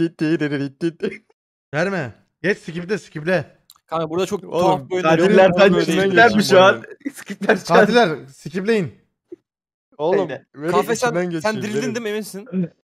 Verme. Geç skiple skiple. Kanka burada çok Oğlum, tuhaf bir oyun Katillerden dönüyor. Böyle değil. mi şu an? Skipler şu an. Katiller skipleyin. Oğlum. Kahve içinden sen, sen dirildin değil mi eminsin?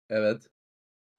Evet.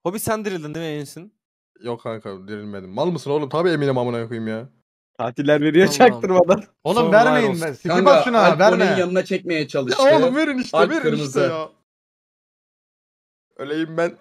Hobbit sen dirildin değil mi eminsin? Yok kanka dirilmedim. Mal mısın oğlum? Tabii eminim amına koyayım ya. Katiller veriyor Tamam. çaktırmadan. Oğlum Sonlar vermeyin. olsun. Skip Kanka at şuna Alp verme. Bonnie'nin yanına çekmeye çalıştı. Ya oğlum verin işte Alp verin kırmızı. işte ya. Öleyim ben.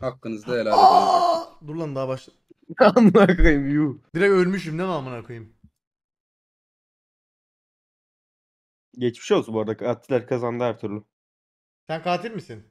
Hakkınızda helal edin. Aa! Dur lan daha başla. Amına koyayım yuh. Direkt ölmüşüm değil mi amına koyayım? Geçmiş olsun bu arada. Katiller kazandı her türlü. Sen katil misin?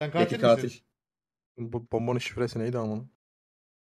Sen katil Peki misin? katil. Bu bombanın şifresi neydi amına?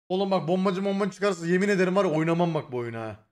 Oğlum bak bombacı bombacı çıkarsa yemin ederim var ya oynamam bak bu oyunu ha.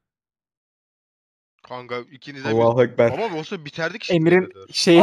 Kanka ikinize Allahu bir... Ekber. Ama olsa biterdik şimdi. Emir'in şey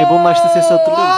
Ebon'un açtığı sesi hatırlıyor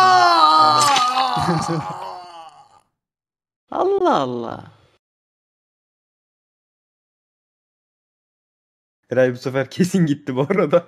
musun? Allah Allah. Eray bu sefer kesin gitti bu arada.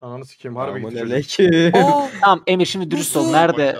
Ananı sikeyim harbi gitti Aman çocuk. aleyküm. Aa, Tamam Emir şimdi dürüst ol. Nasıl? Nerede?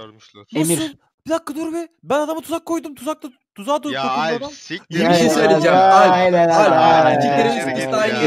Emir. Bir dakika dur be. Ben adama tuzak koydum. Tuzakta tuzağa dur. Ya Alp siktir. Bir şey söyleyeceğim. Aynen, Alp, aynen, Alp, yere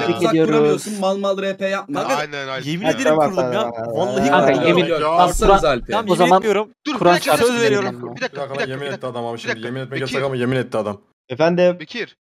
Tebrik tuzak kuramıyorsun. Mal mal RP yapma. Aynen Alp. Yemin ederim kırıldım ya. Vallahi Kanka, yemin- Aslanız Alp'e. Tamam O yemin zaman- etmiyorum. Dur bir Kur'an söz veriyorum. Bir dakika, bir dakika, yemin etti adam ama Bir şimdi yemin etmek yasak ama yemin etti adam. Efendim. Bekir.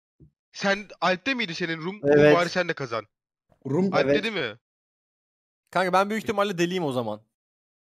Sen Alp'te miydi senin Rum? Evet. Bari sen de kazan. Rum Alp Evet. dedi mi? Kanka ben büyük ihtimalle deliyim o zaman.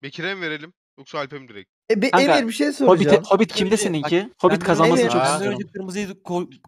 Bekir'e mi verelim? Yoksa Alp'e mi direkt? E, be- Kanka, Emir bir şey Hobbit, soracağım. Hobbit kimde seninki? Hobbit Kendiniz kazanmasını çok Aa. Sizden istiyorum. önce kırmızıyı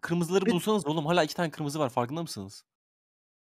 kırmızıları bulsanız oğlum hala iki tane kırmızı var farkında mısınız?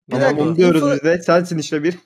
Bir Tamam dakika, onu diyoruz info- biz de. Sensin işte bir.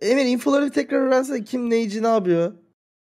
Emir infoları bir tekrar öğrense kim neyici ne yapıyor?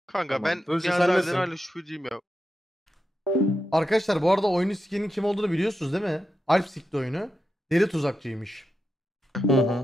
Kanka Tamam. ben abiden nesin? hala şüpheciyim ya. Arkadaşlar bu arada oyunu sikenin kim olduğunu biliyorsunuz değil mi? Alp sikti oyunu. Deli tuzakçıymış.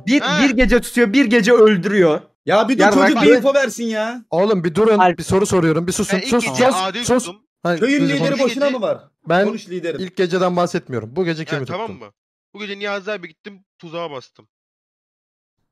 Bir, Ha. bir gece tutuyor, bir gece öldürüyor. Ya bir dur Ya çocuk bir info versin ya. Oğlum bir durun Alp. bir soru soruyorum bir susun Ben ilk sus gece sus adil sus. tuttum. Hayır, Köyün düzgün lideri konuş. boşuna mı var? Ben Konuş liderim. ilk geceden bahsetmiyorum. Bu gece kimi tuttum? tamam mı? Bu gece Niyazi abi gittim tuzağa bastım.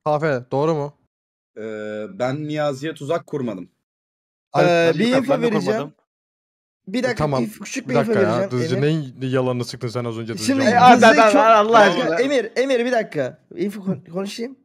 Kahve doğru mu? Ee, ben Niyazi'ye tuzak kurmadım. Alp, Ee, ben bir de info kurmadım. vereceğim. Bir dakika tamam. inf- küçük bir, Bir dakika info ya. vereceğim. Dızcı Emir. neyin yalanını sıktın sen az önce Dızcı? Şimdi E, abi, Dızcı ben- çok... Allah Bir aşkına. Emir, Emir bir dakika. Info kon- konuşayım.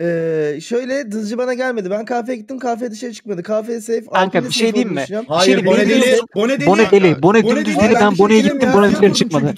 Ee, şöyle Dızcı bana gelmedi. Ben kafeye gittim. Kafe dışarı çıkmadı. Kafe safe. Kanka, bir şey diyeyim mi? Hayır Şimdi Bone deli. Bone deli. Bone deli. Bone Bone dümdüz deli. Ben Bone'ye gittim. Bone dışarı çıkmadı.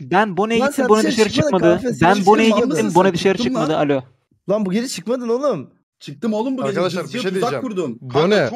Ben Bone'ye gittim. Bone dışarı çıkmadı. Ben Bone'ye gittim. Bone dışarı çıkmadı. Alo. Lan bu geri çıkmadın oğlum. Çıktım oğlum bu gece. Arkadaşlar, bir şey diyeceğim. kurdum. Bone.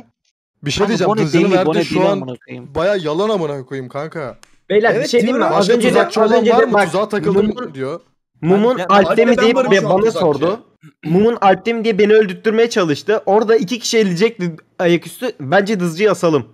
Bir şey diyeceğim. Verdiği Bone şu an amına koyayım. baya yalan amına koyayım kanka. Beyler bir Evet, şey diyeyim mi? Az önce de, az önce var de mı? bak Tuzağa takıldım diyor. Mumun Ben- Alp'te mi varım be- bana sordu. Mumun Alp'te mi diye beni öldürtmeye çalıştı. Orada iki kişi eleyecekti ayaküstü. Bence Dızcı'yı asalım.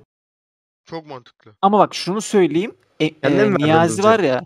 çok mantıklı. Ama bak şunu söyleyeyim. E, e, Niyazi var ya.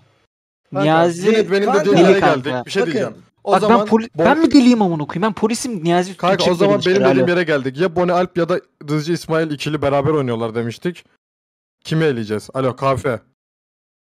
Kanka, Niyazi Yine benim dediğim Deli geldik. Bir şey Bakın. diyeceğim. O Bak zaman ben, poli- Bon- ben mi deliyim amına koyayım? Ben polisim Niyazi Kanka o zaman benim dediğim yere geldik. Ya Bone Alp ya da Dızcı İsmail ikili beraber oynuyorlar demiştik. Kimi eleyeceğiz? Alo kahve.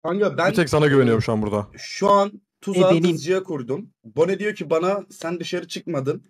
Kanka ben Bir tek sana güveniyorum şu an burada. şu an tuzağı E, benim. Dızcı'ya kurdum. Bone diyor ki bana sen dışarı çıkmadın.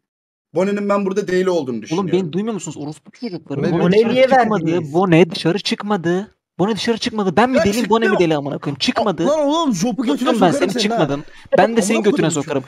Bone'nin ben burada deli olduğunu Oğlum düşünüyorum. beni duymuyor musunuz? Orospu çocukları. Ne Bone dışarı Niye çıkmadı. verdiniz? Bone dışarı çıkmadı. Bone dışarı çıkmadı. Ben mi Ya deliyim Bone mi deli amına koyayım? Çıkmadı. Lan oğlum jopu götüne ben seni seni ha. çıkmadın. Ben de senin götüne sokarım.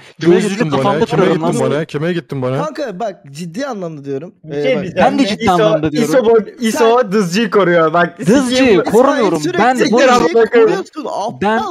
Kafanda Kime kırarım lan. Bone? Kime gittin Bone? Kanka bak ciddi anlamda diyorum. Bir Ee, şey bak. Ben de ciddi İso- anlamda diyorum. İso, bo- İso dızcıyı koruyor bak. Dızcı sikeyim bu- korumuyorum. Ben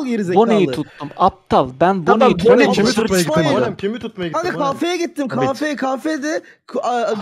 gerizekalı. Bone'yi tuttum. Aptal. Ben Bone'yi tuttum. Ama kimi tutmaya gittin. Bone? Kimi tutmaya gittin Kanka kafeye gittim. Evet. Kafe, kafede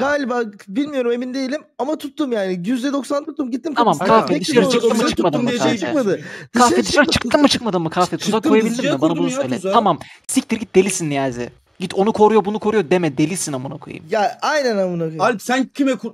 galiba bilmiyorum emin değilim ama tuttum yani. %90 tuttum. Gittim Tamam, kapısına. kafe Peki, dışarı doğru, mı, dışarı çıkmadın mı şey kafe? çıkmadı. Kafe Dışarı çıktın mı çıkmadın mı kafe? Tuzak koyabildin mi? Bana bunu söyle. Tamam. Siktir git delisin Niyazi. Git onu koruyor bunu koruyor deme delisin amına koyayım. Ya aynen amına koyayım. Alp sen kime kur...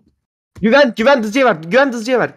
Güven, güven dızcıya ver. Güven dızcıya ver.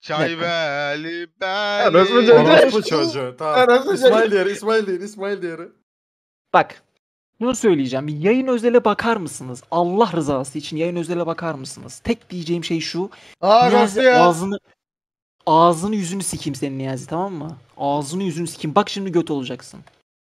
Çay beli beli. Orospu çocuğu. Tamam. İsmail diğeri, İsmail diğeri, İsmail diğeri. Bak. Bunu söyleyeceğim. Yayın özele bakar mısınız? Allah rızası için yayın özele bakar mısınız? Tek diyeceğim şey şu. Aa Niyazi ya. ağzını ağzını yüzünü sikeyim senin Niyazi tamam mı? Ağzını yüzünü sikeyim. Bak şimdi göt olacaksın.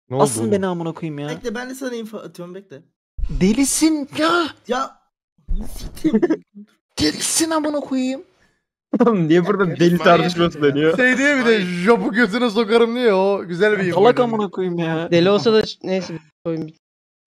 Ne oldu? Asın oğlum? beni amına koyayım ya. Bekle ben de sana info atıyorum bekle. Delisin ya. Ya siktim. Delisin amına koyayım. Niye burada deli tartışması dönüyor? Şey diye bir de jopu götüne sokarım diye o güzel bir Salak amına koyayım ya. Deli olsa da neyse oyun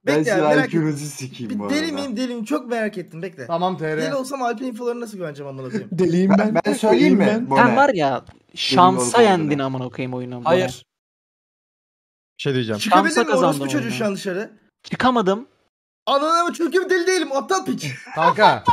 Ben Bekle ya, size merak ettim. IQ'nuzu sikeyim Bir bu deli arada. miyim deli miyim çok merak ettim bekle. Tamam TR. Deli olsam Alp'in infolarına nasıl güveneceğim amına koyayım? Deliyim Ben, ben söyleyeyim mi? Bone? Sen var ya şansa olup yendin amına koyayım oyunu. Hayır. Bir şey diyeceğim. Çıkabildin mi kazandım orospu çocuğu oyunu. şu an dışarı? Çıkamadım. Anladın ama çünkü deli değilim aptal piç. Kanka.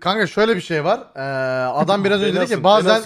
Kanka şöyle bir şey var. Ee, adam biraz önce dedi ki bazen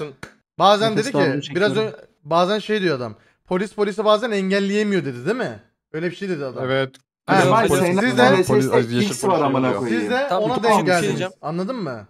bazen Nefes dedi ki biraz çekiyorum. önce bazen şey diyor adam. Polis polisi bazen engelleyemiyor dedi değil mi? Öyle bir şey dedi adam. Evet. Ha, İsmail, polis- siz de- polis- yeşil X var polis amına koyayım. Siz de Tamam, ona denk bir şey geldiniz. diyeceğim. Anladın mı?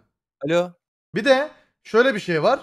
Alo. Bir de şöyle bir şey var.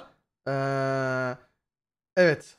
Ee, evet.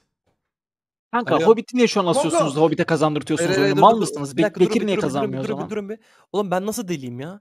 Kanka Alo. Hobbit'i niye şu an asıyorsunuz da Hobbit'e kazandırtıyorsunuz Hayır, hayır, oyunu? dur, Mal dur, mısınız? bir dakika, durun, Bekir bir niye durun, bir durun, kazanmıyor o bir zaman? durun bir. Oğlum ben nasıl deliyim ya?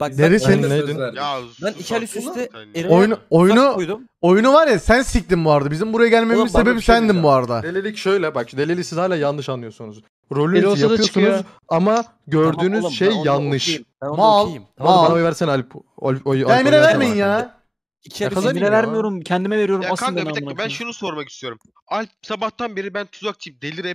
Bak Deli ben, sen ben, neydin? Ya ben iki el üst üste. Eren'e Oyunu oyunu koydum. oyunu var ya sen siktin bu arada. Bizim buraya bana sebebi şey sendin bu arada. Delilik şöyle bak deliliği siz hala yanlış anlıyorsunuz. Da yapıyorsunuz ama gördüğünüz Tamam oğlum, şey ben yanlış. okeyim, Ben Mal. okeyim. Tamam Mal. bana oy versene Alp. Oy, oy, Ya Emir'e vermeyin ya. İki el. Emir'e vermiyorum. Kendime veriyorum. Ya kanka bir dakika ben şunu sormak istiyorum. Alp sabahtan beri ben tuzakçıyım. Deli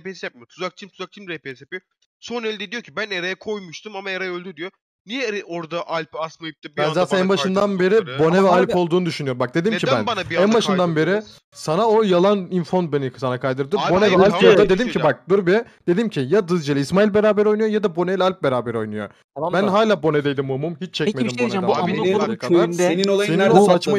RPS yapmıyor. Tuzakçıyım tuzakçıyım RPS yapıyor. Son elde diyor ki ben Ere'ye koymuştum ama Ere öldü diyor. Niye orada Alp'i asmayıp da bir Ben anda zaten en başından beri? Bone ve Alp olduğunu düşünüyorum. Bak dedim ki ben bana bir en başından beri sana o yalan infon beni sana kaydırdı. Abi Bone ve Alp tamam, ya da bir şey dedim ki diyeceğim. bak dur bir. Dedim ki ya Dızcı ile İsmail beraber oynuyor ya da Bone ile Alp beraber oynuyor. Tamam Ben da. hala Bone'deydim umum. Hiç Peki çekmedim bir şey diyeceğim. Bu Bone'den. Benim- kodumun kadar. köyünde Senin olayın nerede saçma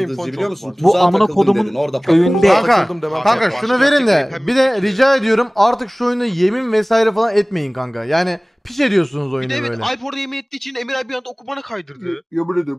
infon biliyor musun? Bu amına kodumun köyünde-. Kanka. Kanka şunu verin de bir de rica ediyorum artık şu oyunu yemin vesaire falan etmeyin kanka. Yani piş ediyorsunuz Bir oyunu de evet böyle. Alp orada yemin ettiği için Emir abi bir anda okumana kaydırdı.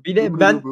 Bir de ben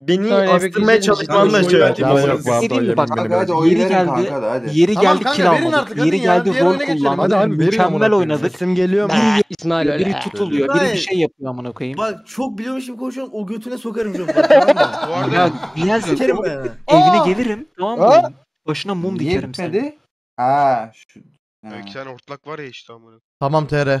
beni bir astırmaya çalışmanla bir şey yaptım. Ya bak, Yeri geldi. Yeri geldi kill almadık. Yeri ya. geldi rol kullanmadık. Mükemmel oynadık. Sesim geliyor mu? İsmail öyle. Biri ya. tutuluyor. Biri bir şey yapıyor amına koyayım. Bak çok biliyormuş gibi konuşuyorsun o götüne sokarım arada Ya Niyazi Sikerim ben. evine gelirim tamam mı? Başına mum dikerim seni. bitmedi? Ha şu. Ha. Ya iki tane ortak var ya işte amına. Tamam TR.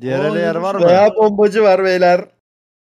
Diğer ele yer var Veya bombacı var beyler.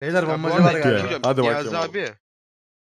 Beyler bombacı var galiba. Hadi Niyazi bakayım abi.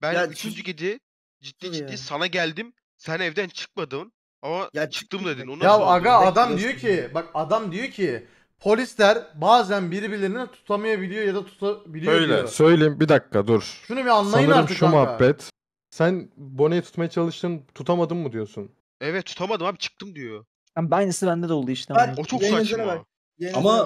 Ben Ya üçüncü gece ciddi sus ya. ciddi sana geldim. Sen evden çıkmadın. Ama Ya çıktım dedin. ben. Onu Ya aga adam diyor ki bak adam diyor ki polisler bazen birbirlerini tutamayabiliyor ya da tutabiliyor Öyle diyor. söyleyeyim bir dakika dur. Şunu bir anlayın Sanırım artık şu kanka. muhabbet. Sen Bone'yi tutmaya çalıştın tutamadın mı diyorsun? Evet tutamadım abi çıktım diyor. Yani aynısı bende de oldu işte. Ama. O çok saçma. bak. Yayın Ama.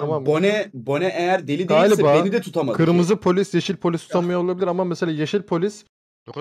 Tamam. Bone, Bone eğer deli değilse Galiba beni de tutamadı. Kırmızı polis yeşil polis tutamıyor olabilir ama mesela yeşil polis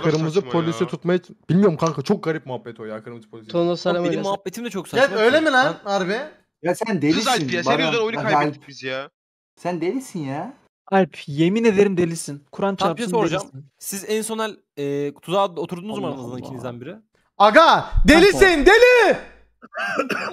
kırmızı polisi ya. tutmaya bilmiyorum kanka çok garip muhabbet o ya kırmızı polis. Tono Oğlum Salam benim öyle. muhabbetim de çok saçma. Gel öyle mi lan harbi? Ya sen delisin. Kız Alp ya. Senin Baran. yüzünden oyunu kaybettik biz ya. Sen delisin ya. Alp yemin ederim delisin. Kur'an şey çarpsın soracağım. delisin. Siz en son el e, tuzağa oturdunuz mu aranızdan ikinizden biri? Aga delisin deli.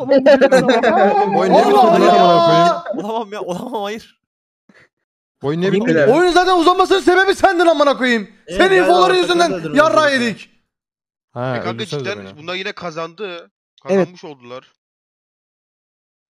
Lan amına koyayım? Allah. Olamam ya olamam hayır. Niye Yemin bitmedi? Oyunun zaten uzanmasının sebebi sendin amına koyayım. Evet, Senin galiba infoları ortak yüzünden yarra yedik. Ha E kanka cidden bunlar yine kazandı. Evet. Kazanmış oldular.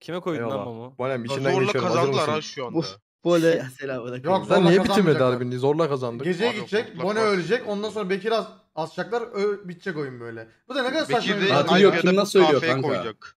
Kime koydun lan mamu? Bonem içinden Zorla kazandılar ha şu anda. Böyle ya selam aleyküm. Yok Sen zorla niye bitirmedi harbini? Zorla kazandık. Geceye gidecek. Bone ölecek. Ondan sonra Bekir as Asacaklar ö- bitecek oyun böyle. Bu da ne kadar saçma Bekir bir de şey. Yok, kim nasıl söylüyor kafeye kanka? koyacak.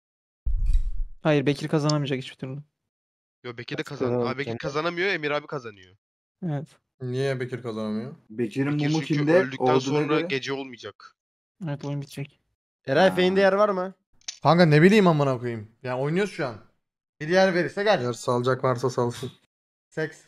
Hayır Bekir kazanamayacak hiçbir türlü. Yo Bekir de kazan. Abi Bekir kazanamıyor, Emir abi kazanıyor. Evet. Niye Bekir kazanamıyor? Bekir'in Bekir mumu çünkü kimde? öldükten Olduğuna sonra göre. gece olmayacak. Evet oyun bitecek. Eray Fey'inde yer var mı? Kanka ne bileyim amına koyayım. Yani oynuyoruz şu an. Bir yer verirse gel. Eğer salacak varsa salsın. Seks.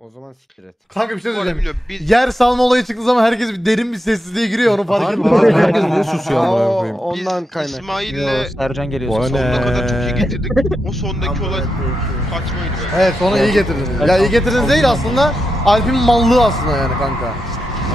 O zaman siktir et. Kanka bir şey bilmiyorum biz Yer salma olayı çıktığı zaman herkes bir derin bir sessizliğe giriyor onu fark lan, herkes niye susuyor amına koyayım? Ondan kaynak. İsmail'le Sercan geliyor. Sonuna kadar çok iyi getirdik. O sondaki olay saçmaydı. be. Evet sonra iyi getirdiniz. Ya iyi getirdiniz değil aslında Alp'in mallığı aslında yani kanka.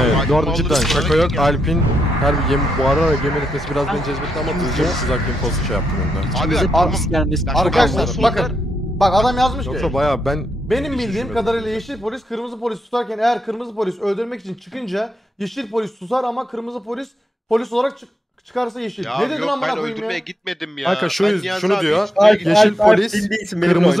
Evet, Alp'in arada mallığı cidden şaka yok. Alp'in her bir gemi, bu ara yemin etmesi biraz beni cezbetti ama hızlıca bir sızak infosu şey yaptım önden. Abi Bize tamam. polis gelmesi. Bak, Arkadaşlar o sonlar- bakın. Bak adam yazmış ki. Yoksa bayağı ben Benim hiç bildiğim düşünmedim. kadarıyla yeşil polis kırmızı polis tutarken eğer kırmızı polis öldürmek için çıkınca yeşil polis susar ama kırmızı polis polis olarak çık- çıkarsa yeşil. Ya ne dedin yok amına ben koyayım öldürmeye ya? gitmedim ya. Kanka şu Ben şunu diyor, gittim. yeşil polis, kırmızı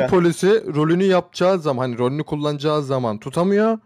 oyna. polisi rolünü yapacağı zaman hani rolünü kullanacağı zaman tutamıyor.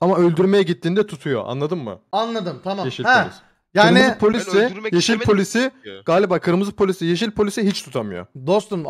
Ama öldürmeye gittiğinde tutuyor. Anladın mı? Anladım tamam. Yeşil ha. polis. Yani kırmızı polisi, yeşil polisi çünkü. galiba kırmızı polisi, yeşil polisi hiç tutamıyor. dostum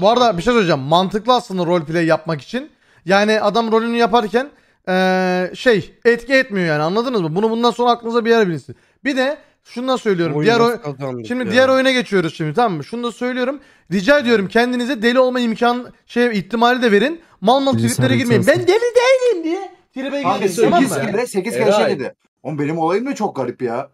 bu arada bir şey söyleyeceğim. Mantıklı aslında roleplay yapmak için. Yani adam rolünü yaparken eee, şey etki etmiyor yani anladınız mı? Bunu bundan sonra aklınıza bir yer bilinsin. Bir de şunu da söylüyorum. diğer oy- Şimdi diğer oyuna geçiyoruz şimdi tamam mı? Şunu da söylüyorum. Rica ediyorum kendinize deli olma imkan şey ihtimali de verin. Mal mal triplere girmeyin. Ben deli değilim diye. Tribe girmeyin tamam 8 mı? kere 8 kere şey dedi. Oğlum benim olayım da çok garip ya.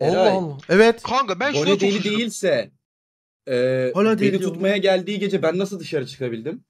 Allah. Allah. Evet. Kanka ben şuna çok deli şaşırdım. değilse e, Hala beni deli tutmaya geldiği gece ben nasıl dışarı çıkabildim?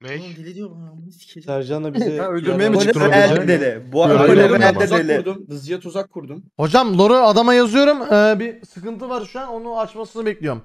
Ne? deli diyor bana. sikeceğim. Sercan'la bize... Ha, öldürmeye mi çıktın o elde deli. Bu Öyle arada mi? böyle ben elde tuzak deli. kurdum. Tuzak kurdum. Hocam lore'u adama yazıyorum. Ee, bir sıkıntı var şu an. Onu açmasını bekliyorum.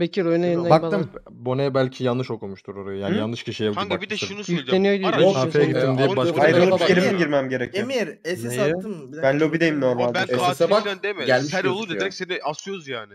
Bekir yeniden Baktım. Bone belki yanlış okumuştur orayı. Yani Hı? yanlış kişiye Kanka bir de bakmıştır. şunu söyleyeceğim. Yükleniyor diyor. Kafeye gittim diye başka Hayır, mi girmem gerekiyor? Emir SS Neye? attım. Ben lobideyim normalde. ben SS'e bak, deme. gelmiş Sen olur gözüküyor. direkt seni asıyoruz yani.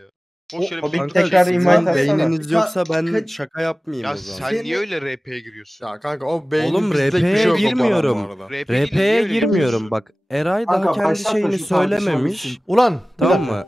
O- Boş yere o bir şey tekrar invite. Beyniniz yoksa ben Ka- şaka yapmayayım Ya o zaman. sen niye öyle RP'ye giriyorsun? Ya kanka o beynin Oğlum, RP'ye şey girmiyorum. RP'ye girmiyorum bak. Eray daha kendi şeyini söylememiş. Ulan. Tamam mı?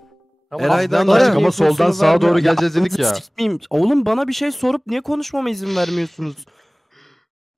Tamam, Eray'dan Başka kendi ama soldan sağa doğru geleceğiz dedik ya. sikmeyeyim. Oğlum bana bir şey sorup niye konuşmama izin vermiyorsunuz?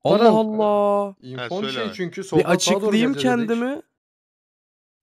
Allah. Allah. İnfon söyle şey abi. çünkü soldan Bir sağa doğru açıklayayım geleceğiz dedik. kendimi.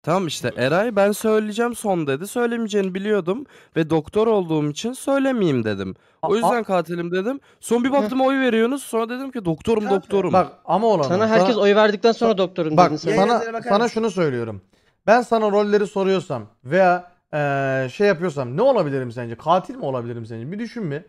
Tamam işte Eray ben söyleyeceğim son dedi. Söylemeyeceğini biliyordum ve doktor olduğum için söylemeyeyim dedim. O yüzden katilim dedim. Son bir baktım oy veriyorsunuz. Sonra dedim ki doktorum doktorum. Bak ama olan. Sana herkes oy verdikten sonra doktorun Bak dedin sen. Sana sana şunu söylüyorum. Ben sana rolleri soruyorsam veya eee, şey yapıyorsam ne olabilirim sence? Katil mi olabilirim sence? Bir düşün bir.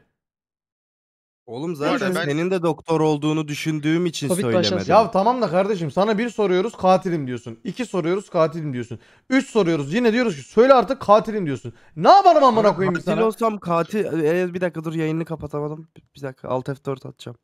Oğlum zaten ben- senin de doktor olduğunu düşündüğüm için Covid söylemedim. başlasın. Ya tamam da kardeşim sana bir soruyoruz katilim diyorsun. İki soruyoruz katilim diyorsun. Üç soruyoruz yine diyoruz ki söyle artık katilim diyorsun. Ne yapalım amına koyayım Katil sana? olsam katil... Ee, bir dakika dur yayını kapatamadım. Bir- Bir dakika Alt F4 atacağım.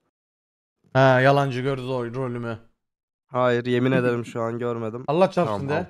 He yalancı gördü o rolümü. Hayır yemin ederim şu an görmedim. Allah çarpsın Tamam, de. al.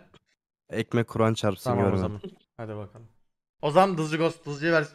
Ekmek kuran çarpsın Tamam o görmedim. zaman. Hadi bakalım. O zaman Dızcı Ghost Dızcı'yı ver.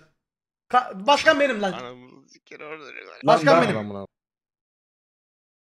Ka- başkan benim lan. Anamızı siker orada. Başkan ben- benim.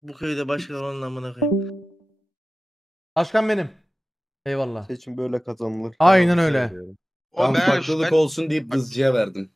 Bu köyde başka onun amına koyayım. Başkan benim. Eyvallah. Seçim böyle kazanılır. Aynen öyle. O ben, farklılık ben, olsun deyip dızcıya verdim.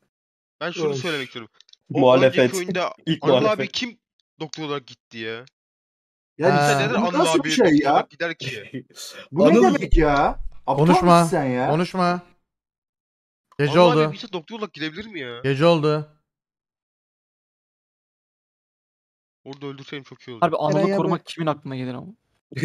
ben şunu Of. söylemek istiyorum. O Muhalefet. önceki oyunda İlk Anıl abi muhalefet. kim doktor olarak gitti ya? Ya Ha. Sen neden bu Anıl nasıl abi bir şey doktor ya? olarak gider ki? Bu Anıl- ne demek ya? Aptal Konuşma. mısın sen ya? Konuşma. Gece Anıl oldu. bir doktor olarak gidebilir mi ya? Gece oldu. Orada öldürseydim çok iyi olur. Harbi Eray Anıl'ı abi. korumak kimin aklına gelir ama?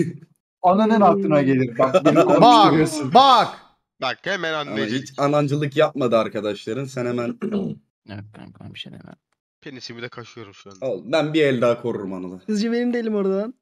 Ananın aklına gelir. Bak beni Bak konuşturuyorsun. bak. Bak hemen Ama hiç anancılık yapmadı arkadaşların. Sen hemen Evet kanka bir şey demem. Penisimi de kaşıyorum şu an. Al, ben bir el daha korurum Anıl'ı. Kızcı benim de elim oradan.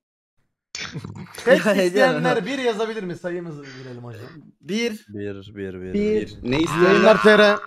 Tek Ya, isteyenler bir yazabilir mi? Sayımızı bilelim hocam. Bir. Bir, bir, bir. Bir. Ne isteyenler? Yayınlar TR.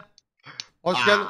Hoş geldin.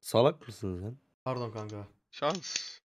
Salak mısın sen? Pardon kanka. Şans.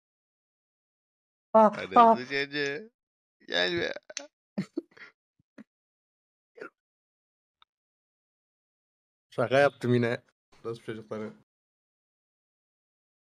Ah, Hadi ah. Gel be. Şaka yaptım yine. Nasıl çocukları?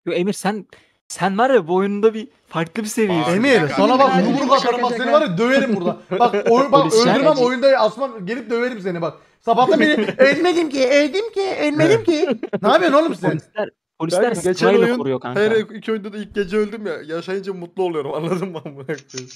Yo Emir sen Sen var ya bu oyunda bir farklı bir seviyesin. Emir sana bak şaka, yumruk atarım bak seni var ya döverim burada. Bak oy, bak öldürmem oyunda asmam gelip döverim seni bak. Sabahtan beri ölmedim ki öldüm ki ölmedim ki. ne yapıyorsun oğlum sen? Polisler, polisler Ben geçen oyun koruyor kanka. Her iki oyunda da ilk gece öldüm ya. Yaşayınca mutlu oluyorum anladın mı amına koyayım?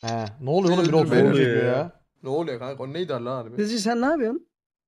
He, ne oluyor oğlum bir çekiyor ya. ya. Ne oluyor kanka? O neydi lan harbi? Kızcı sen ne yapıyorsun?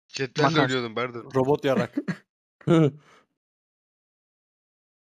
Chatten de ölüyordum pardon. Robot yarak.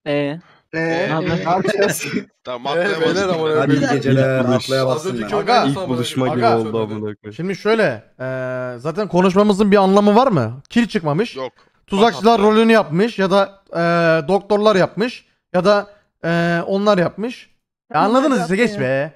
Ee, Eee ne yapacağız? Tamam Ee, atlayamazsın. Hadi iyi geceler. Atlaya Az bassın ben. Aga, İlk buluşma gibi Aga. oldu amına koyayım. Şimdi şöyle eee, zaten konuşmamızın bir anlamı var mı? Kil çıkmamış. Yok. Tuzakçılar rolünü yapmış ya da eee, doktorlar yapmış ya da eee, onlar yapmış. Ya anladınız işte geç be.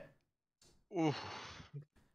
Uf.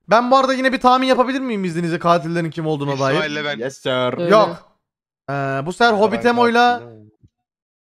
Ben bu arada yine bir tahmin yapabilir miyim izninizle katillerin kim olduğuna dair? İsmail'le ben. Yes sir. Yok. Eee, bu sefer Hobbitemo'yla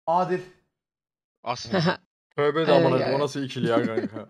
Adil. Aslında. Tövbe de Ee, amına ya. koyayım. O nasıl ikili ya kanka?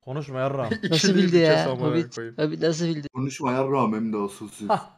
Konuşma yarram. Nasıl İkili bildi bir ya? amına Hobbit. koyayım. Abi nasıl bildi? Konuşma yarrağım hem de usulsüz. Hah.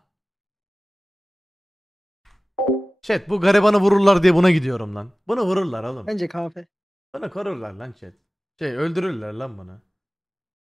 Chat bu garibanı vururlar diye buna gidiyorum lan. Bunu vururlar oğlum. Bence kahve. Bunu korurlar lan chat. Şey öldürürler lan bunu.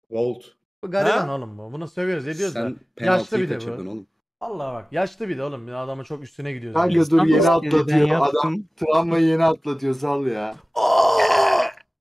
Volt. Bu gariban oğlum bu. Bunu sövüyoruz ediyoruz da. Sen Yaşlı penaltıyı bir de kaçırdın bu. oğlum. Allah bak yaşlı bir de oğlum. Bir adamın çok üstüne gidiyor. Kanka zaten. dur yeni atlatıyor. Adam yaptım. travmayı yeni atlatıyor sal ya.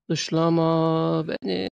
Dışlama beni.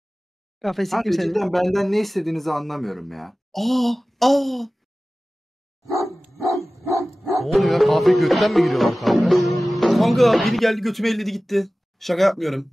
Kahve Kanka siktim seni. cidden benden ne istediğinizi anlamıyorum ya. Aa! Aa! Ne oluyor ya? Kahve götten mi giriyorlar kahve? Kanka biri geldi götüme elledi gitti. Şaka yapmıyorum.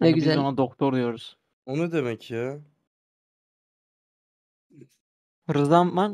Ne Kanka Biz güzel. ona doktor diyoruz. O ne demek ya? Rızam var.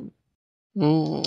Hmm.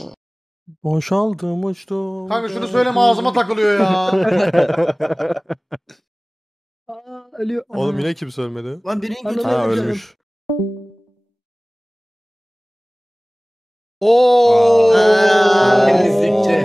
Boşaldım uçtum. Kanka şunu söyleme ağzıma takılıyor ya. Aa, ölüyor. Oğlum yine kim söylemedi? Lan biri Anladım. götüme Ha Öyle ölmüş. Oo. Temizlikçi.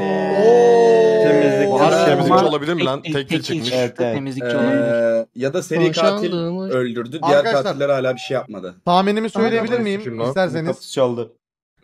Oo. Temizlik. Bu harbi temizlikçi olabilir mi lan? Tek- Tek tek- dil çıkmış. tek- Evet, evet. Temizlikçi olabilir. Ee, ya da seri katil Boşaldım. öldürdü. Diğer Arkadaşlar- katiller hala bir şey yapmadı. Tahminimi söyleyebilir miyim kim lan? isterseniz? Kapısı çaldı.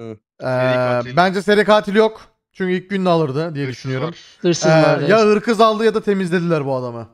Ee, bence seri katil yok. Çünkü ilk günde alırdı diye Hırsız düşünüyorum. var. Hırsız Ee, var. ya hırkız aldı ya da temizlediler bu adamı.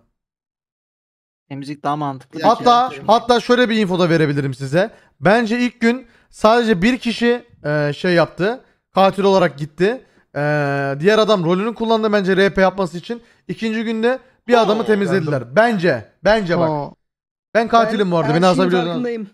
Temizlik daha mantıklı. Hatta hatta şöyle bir info da verebilirim size. Bence ilk gün sadece bir kişi e, şey yaptı. Katil olarak gitti. E, diğer adam rolünü kullandı bence RP yapması için. İkinci günde bir adamı Oo, temizlediler. Bence. Bence bak. Ben katilim her Beni şeyin asabiliyorsunuz. farkındayım.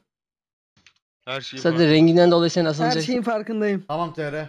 Her şeyi Sadece var. renginden dolayı sen Her asılacaksın. şeyin farkındayım. Tamam TR.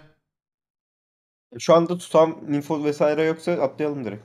Şu anda tutam info vesaire yoksa atlayalım direkt.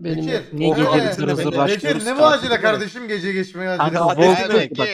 Benim Bekir. Niye o gece hızlı hızlı Bekir ne bu acele kardeşim gece geçmeye acele. Kanka. Volt diyor ki bak,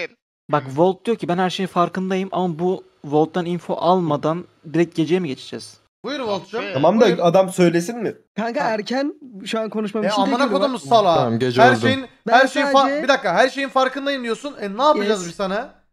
bak Volt diyor ki ben her şeyin farkındayım ama bu Volt'tan info almadan direkt geceye mi geçeceğiz? Buyur Volt'cum. Tamam Tamam da adam söylesin mi? Kanka erken şu an konuşmam E için tek amına kodumuz sala. Tamam, gece her öldüm. şeyin Ben her şeyin fa- sadece- bir dakika her şeyin farkındayım diyorsun. E ne yapacağız Yes. biz sana?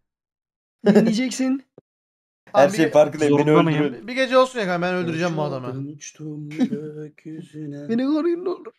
Dinleyeceksin. Her Abi şey farkındayım. Beni öldürün. Bir gece olsun ya kanka ben öldüreceğim bu adamı. Uçtum, gökyüzüne. Beni koruyun ne olur.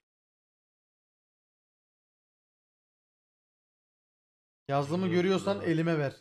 Yazdığımı görüyorsan elime ver.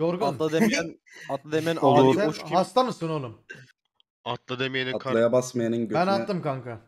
Yorgun. Atla demeyen, atla demeyen Olur. adi Sen boş kim? hasta mısın oğlum? Atla demeyenin kar. Atlaya basmayanın götüne. Ben attım kanka.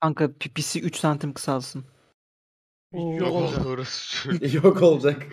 Kanka pipisi 3 santim kısalsın. Yok Yok olacak. orası. Yok olacak.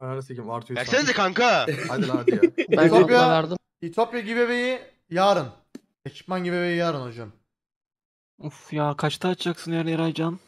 Ananı sikeyim artı 100 Versenize kanka. Hadi lan hadi ya. Ben Ütopya- verdim. İtopya giveaway'i yarın. Ekipman giveaway'i yarın hocam. Uf ya kaçta açacaksın yani Eraycan?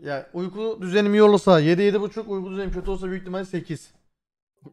Ya uyku düzenim iyi olursa 7 7.5 uyku düzenim kötü olsa büyük ihtimalle 8.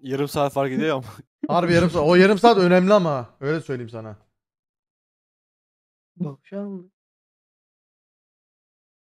Yarım saat fark ediyor ama. Harbi yarım saat. O yarım saat önemli ama. Öyle söyleyeyim sana. Boşanma.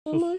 Sus.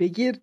Bekir.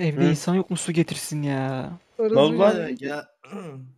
Evde Hı? insan yok mu su getirsin ya? Ne oldu lan? güzel.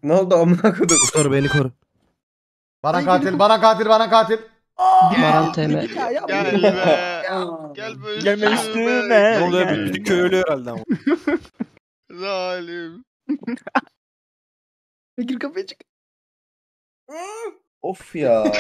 Ne oldu amına kodum? Koru beni koru. Bana Ay, katil, bana katil, bana katil. Baran. Ya yapma. Gel be. Gel be Gelme üstüme. ne oluyor? Bir, bir köy ölüyor herhalde ama. Zalim. Bekir kapıya çık. Of ya.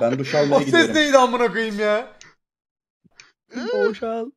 ben duş almaya o ses gidiyorum. neydi amına koyayım ya? Boşal.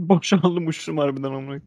Boşaldım uçtum harbiden amına.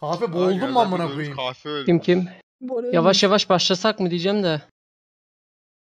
Kahve boğuldun mu amına koyayım? Kahve öldü. Kim kim? Yavaş yavaş başlasak mı diyeceğim de.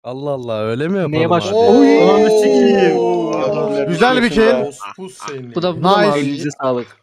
Allah Allah öyle mi yapalım? Neye başlıyor? Ananı sikeyim. Güzel bir kill. Pus senin. Bu da, bu da Nice. mavi. Elinize sağlık.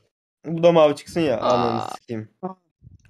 Bu da mavi çıksın ya. Aa. Ananı sikeyim.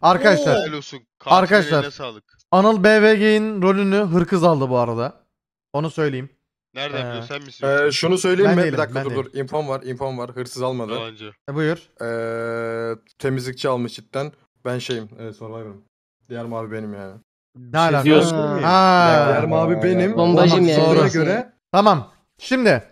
Arkadaşlar Helal olsun. Katilin Arkadaşlar. eline sağlık. Anıl BVG'nin rolünü hırkız aldı bu arada. Onu söyleyeyim. Nereden Ee, biliyorsun sen misin? Ee, şunu söyleyeyim Ben mi? değilim, bir dakika ben dur değilim. dur. İnfom var, infom var. Hırsız almadı. Yalancı. E, buyur. Ee, temizlikçi almış cidden. Ben şeyim, e, Survivor'ım. Diğer mavi benim yani. Ne alaka? diyorsun. Ha. Diğer mavi benim. Bombacıyım Ona yani. sonra diyorsun göre. Tamam. Şimdi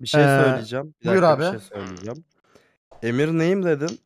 Bir şey Ee, söyleyeceğim. Bir buyur dakika, abi. Bir şey söyleyeceğim. Emir neyim dedin?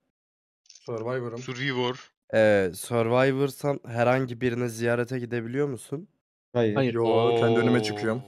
Survivor'ım. Survivor. Ee, Survivor'san herhangi birine ziyarete gidebiliyor musun? Hayır. Hayır. Yo kendi önüme çıkıyorum.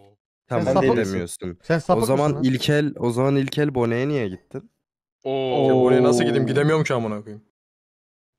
Tamam sapık mısın? gidemiyorsun. sen sapık O zaman mısın lan? İlkel o zaman İlkel Bone'ye niye gittin? Oo. Ya buraya nasıl gideyim? Gidemiyorum ki amına koyayım.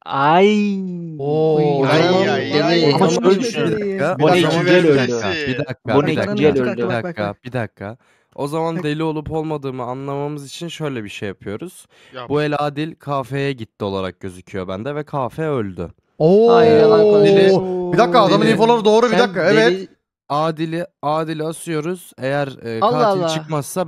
Ay. Oo, Ay, ay, ay, ay. Ama şöyle bir düşün. dakika, Bone o zaman ikinci el bir öldü. dakika, Bir dakika, Bone bir ikinci el dakika, öldü. bir Bak, bak, dakika, bak. bir dakika. O zaman deli olup olmadığımı anlamamız için şöyle bir şey yapıyoruz. Yap. Bu el Adil kafeye gitti olarak gözüküyor bende ve kafe öldü. Oo. Hayır, yalan konuşuyorsun. Bir dakika adamın Deli- infoları doğru bir Sen dakika. Evet. deli- Adil'i Adil'i asıyoruz. Eğer e, Allah katil Allah. çıkmazsa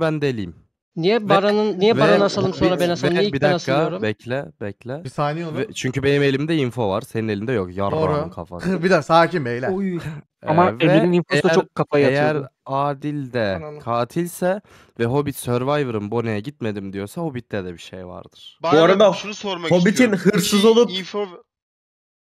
ben deliyim. Niye Baran'ın niye Ve- Baran'ı asalım sonra ve- ben asalım? ve Niye ilk bir ben dakika asılıyorum? bekle bekle. Bir saniye oğlum. Ve, çünkü benim elimde info var. Senin elinde yok. Yarrağın Doğru. kafası. bir dakika sakin beyler. Oy. Ama Ee, ve Emir'in infosu da eğer- çok kafaya Eğer yatıyordu. Adil de Ananı- katilse ve Hobbit Survivor'ın Bone'ye gitmedim diyorsa Hobbit'te de bir şey vardır. Bu arada şunu sormak Hobbit'in istiyorum. hırsız İki olup- info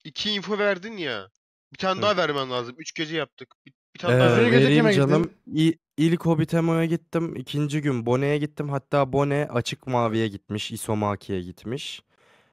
iki info verdin ya. Bir tane Hı. daha vermen lazım. Üç gece yaptık. Bir, bir tane Ee, daha ver. gece vereyim kime gittin? canım. İ- ilk Hobbitemo'ya gittim. ikinci gün Bone'ye gittim. Hatta Bone açık maviye gitmiş. Isomaki'ye gitmiş.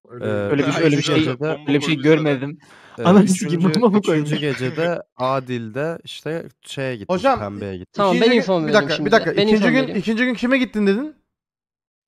Öyle Ee, Öyle bir, Ha, öyle bir üçüncü şey gecede bomba öyle bir şey görmedim. Ee, Ananı sikeyim, üçüncü, bomba mı üçüncü koymuş? gecede Adil de işte şeye gitmiş. Hocam, Pembeye gitmiş. Tamam, ben İkinci gün- Bir dakika, şimdi. bir dakika. Ben İkinci gün ikinci gün kime gittin dedin?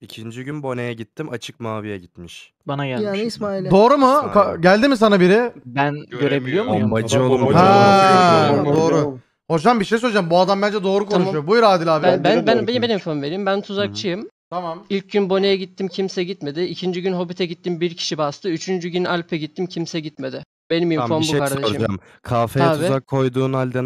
İkinci gün Bone'ye gittim. Açık maviye gitmiş. Bana gelmiş. Yani İsmail'e. Doğru mu? Saniye. Ka- geldi mi sana biri? Ben görebiliyor muyum? Bombacı oğlum. bombacı. Ha, doğru. Hocam bir şey söyleyeceğim. Bu adam bence doğru Tamam. konuşuyor. Buyur Adil abi. Ben ben ben konuş. infomu vereyim. Ben tuzakçıyım. Tamam. İlk gün Bone'ye gittim kimse gitmedi. İkinci gün Hobbit'e gittim bir kişi bastı. Üçüncü gün Alp'e gittim kimse gitmedi. Benim infom Tamam bir bu şey kardeşim. soracağım. Kafeye Tabii. tuzak koyduğun halde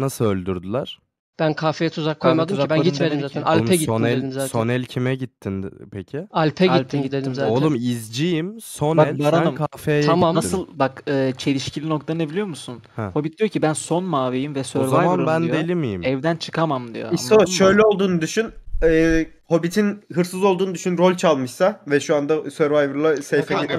nasıl öldürdüler? Ben kafeye tuzak koymadım tuzak ki. Ben gitmedim zaten. ki. Alp'e gittim Sonel, dedim zaten. Sonel kime gittin peki? Alp'e Alp'e gittim gittim dedim zaten. Oğlum izciyim. Sonel sen Baran'ım, kafeye tamam. gittin. Nasıl bak e, çelişkili nokta ne biliyor musun? Ha. Hobbit diyor ki ben son maviyim ve O Survivor'ım zaman ben diyor. deli miyim? Evden çıkamam diyor. İso anladın mı? şöyle olduğunu düşün. Ee, Hobbit'in hırsız olduğunu düşün. Rol çalmışsa ve şu anda Survivor'la safe'e Kanka ben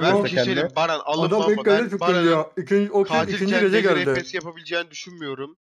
getirmişse bir şey söyleyeyim. kendine. Baran alınma Adam ilk ben çıktı Baran'ın. İkinci, o kez ikinci gece geldi. RPS yapabileceğini düşünmüyorum.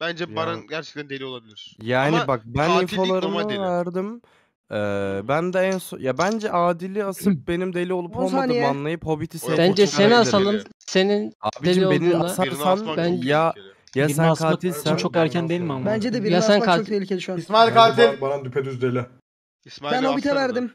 Bence Ya. Baran gerçekten deli olabilir. Yani Ama bak ben katil değil, infolarımı deli. verdim. Ee, ben de en son ya bence Adil'i asıp benim deli olup On olmadığımı saniye. anlayıp Hobbit'i Bence sevip Bence çok seni asalım. deli. Senin Abicim deli beni Birini asarsan asmak ben- çok ya tehlikeli. ya Birini sen asmak katilsen çok erken değil mi ama? Bence de Ya birini sen asmak katil- çok tehlikeli şu an. İsmail katil. Baran düpedüz deli. İsmail'i Ben Hobbit'e verdim.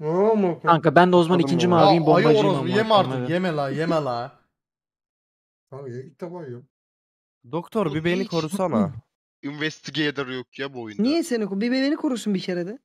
Ama Kanka ben de o zaman Kadın ikinci? Ya maviyim ayı bombacıyım orospu ama. yeme artık. Yeme la yeme la. Kanka ilk defa yiyorum. Doktor bir Oğlum beni hiç- korusana. Investigator yok ya bu oyunda. Niye seni bir beni korusun bir kere de.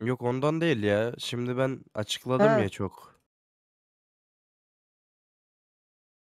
Yok ondan değil ya. Şimdi ben açıkladım Ha. ya çok.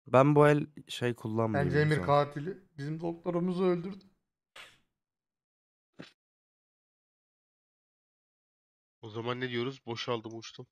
Ben bu el şey kullanmayayım. Bence o Emir zaman. katili. Bizim doktorumuzu öldürdü. O zaman ne diyoruz? Boşaldım uçtum.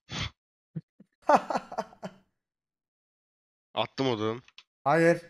Attım odanın. Hayır.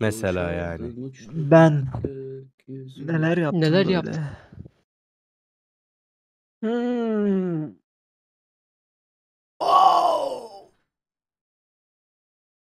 Mesela yani. Ben neler yaptım Neler böyle? yaptın? Hmm.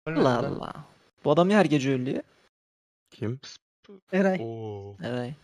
Allah Allah. Bu adam niye her gece ölüyor? Kim? Eray. Oo. Evet.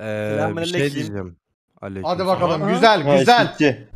Ee, bir şey diyeceğim. Aleyküm Hadi bakalım. Güzel güzel. eşitçi.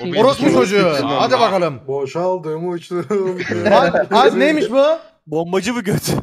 O Orospu çocuğu. Hadi bakalım. Boşaldım uçtum. Lan az neymiş bu? Bombacı mı göt?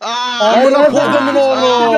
Aa! Amına kodumun oğlu.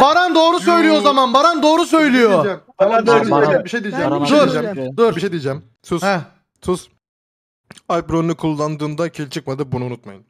Baran doğru söylüyor o zaman. Baran doğru söylüyor. Tamam dur bir Baran- şey- bir şey diyeceğim. Bir şey Dur. diyeceğim. Dur. Bir şey diyeceğim. Sus. Heh. Sus. Rolünü kullandığında kill çıkmadı bunu unutmayın.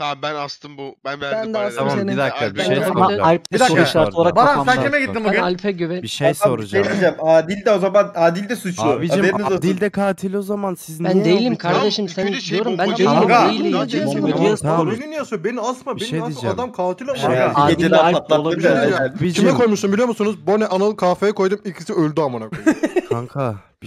Tamam ben astım bu. Ben Ben verdim de bana. astım Tamam seni. bir dakika bir Ben- şey Ben- soracağım. De Bir soru dakika. işareti olarak Baran kafamda. sen kime gittin Ben bugün? Alp'e güven. Bir şey soracağım. diyeceğim. Adil de o zaman Adil de suçlu. Abicim Haberiniz olsun. Adil de katil o zaman siz Ben niye değilim kardeşim Tamam, sen ikinci şey diyorum ben bombacı. değilim Kanka. değilim. Bombacı yazıyor. yazıyor. Tamam. Beni niye söylüyor? Beni asma. Bir Beni şey asma. diyeceğim. Adam katil ama. Şey, ya. Adil de Alp patlattın olabilir. Kime koymuştum biliyor musunuz? Bone Anıl kafeye koydum. ikisi öldü amına koyayım. kanka bir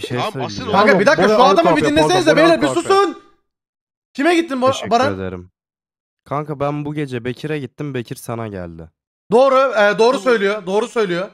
şey Tamam, söyleyeceğim. asıl Kanka bir dakika şu adamı bir kahve, dinlesenize pardon, bana beyler bir kahve. susun. Kime gittin bu Teşekkür Baran? ederim. Kanka ben bu gece Bekir'e gittim. Bekir sana geldi. Doğru, e, doğru söylüyor. Doğru söylüyor.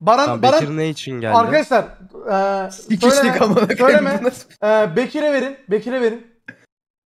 Baran Tamam, Baran Bekir ne için geldi? arkadaşlar e, İkişlik söyleme, amına koyayım. söyleme. E, Bekir'e verin. Bekir'e verin.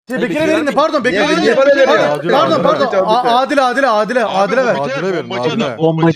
Şey, Bekir'e Bekir'e verin de pardon Bekir'e verin. de-? Pardon Adil, pardon. Adil, pardon. Adil, Adil. A- Adile Adile Adile Adile ver. Adile verin, bombacı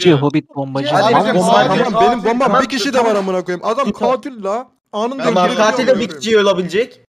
Adile. Hobbit bombacı. Hadi bakayım, bomba- benim bombam bir kişi de var amına koyayım. Adam katil la. Anında Tamam, katil de amına bir koyayım. kişi olabilecek.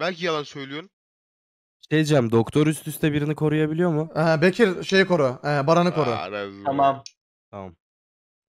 Belki yalan söylüyorsun. Şey diyeceğim doktor üst üste birini koruyabiliyor mu? E, Bekir şeyi koru. E, Baran'ı koru. Aa, razı- Tamam. Tamam.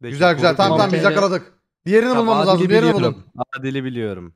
Bekir Güzel güzel. koru Tamam tamam biz Tamam. yakaladık. Diğerini Tamam, bulmamız lazım. Adil'i Diğerini biliyorum. bulun. Adil'i biliyorum.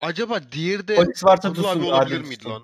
Acaba diğeri de Polis varsa Abdullah abi tutsun, olabilir Adil miydi tutsun. lan?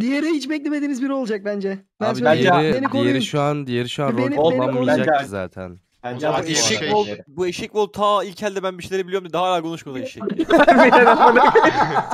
Diğeri hiç beklemediğiniz biri olacak bence. Ben Abi söyleyeyim. diğeri, Beni koruyun. diğeri şu an diğeri şu an Beni- rol beni kullanmayacak ki zaten. Bence Hadi Adil Eşek şey-. Vol, bu eşek Vol ta ilk elde ben bir şeyleri biliyorum dedi hala konuşmadı eşek.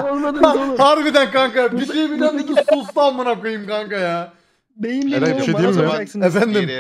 Sormadınız oğlum. Harbiden kanka bir şey bilen dedi sustu amına koyayım kanka ya. Beyin Eray, benim bir şey diyeyim mi? Efendim.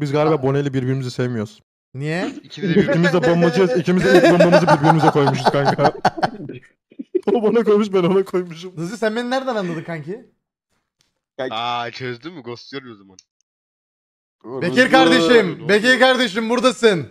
Biz galiba Bonel'i birbirimizi sevmiyoruz. Niye? İkide de. İkimiz de bombacıyız. İkimiz de ilk bombamızı birbirimize koymuşuz kanka. o bana koymuş ben ona koymuşum. Hızlı sen beni nereden anladın kanki? Aa çözdün mü? Ghostluyor o zaman. Bekir kardeşim, Bekir kardeşim buradasın.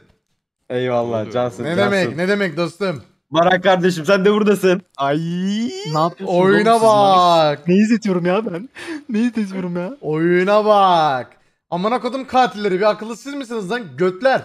Eyvallah cansın. Ne cansın. demek, ne demek dostum? Baran kardeşim sen de buradasın. Ay. Ne yapıyorsunuz oğlum Oyuna bak. Ne izletiyorum ya ben? Ne izletiyorum ya? Oyuna bak. Amına kodum katilleri bir akıllı siz misiniz lan götler?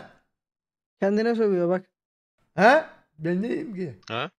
Kendine sövüyor bak. He? Ben değilim ki. Ha?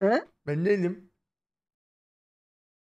He? Ben değilim.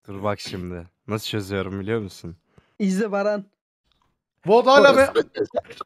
Dur bak şimdi. Nasıl çözüyorum biliyor musun? İzle Baran. Volt hala be.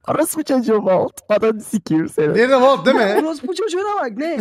Arası mı çocuğum alt? Ananı sikeyim seni. Nerede Volt değil mi? Orospu çocuğuna bak ne?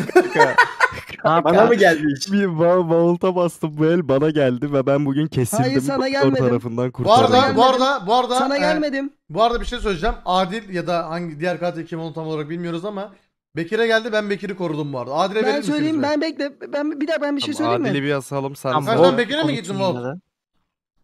Bana mı gelmiş? Bir Vault'a bastım bu el bana geldi ve ben bugün kesildim. Hayır, sana gelmedim. tarafından Bu kurtarıldım. arada, bu arada, bu arada. Sana e, gelmedim. Bu arada bir şey söyleyeceğim. Adil ya da hangi diğer katil kim onu tam olarak bilmiyoruz ama Bekir'e geldi ben Bekir'i korudum bu arada. Adil'e verir Ben söyleyeyim be? ben bekle. Ben bir dakika ben bir şey Tamam, söyleyeyim mi? Adil'i bir asalım sen. Sen- söyle. sen Bekir'e mi gittin Volt?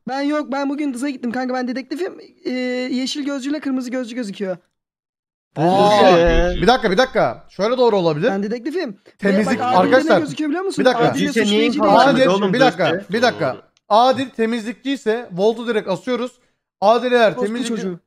Ben yok ben bugün Dız'a gittim kanka ben dedektifim. Ee, yeşil gözcüyle kırmızı gözcü gözüküyor. Aa, Gözü. bir dakika bir dakika. Şöyle doğru olabilir. Ben dedektifim. Temizlik- Bak, arkadaşlar, ne gözüküyor biliyor musun? bir dakika. Suçlayıcı değil. falan- Adil oğlum, bir dakika gözcü. bir dakika. Doğru. Adil temizlikçiyse Volt'u direkt asıyoruz. Adil eğer Orospu temizlikçi, çocuğu.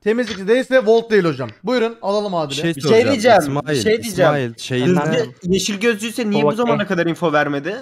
temizlikçi değilse Volt değil hocam. Buyurun alalım Bir Adil'i. şey Bir soracağım. şey diyeceğim, İsmail, bir şey diyeceğim. İsmail şeyin Hızlı yeşil gözlüyse niye bu zamana kadar info vermedi?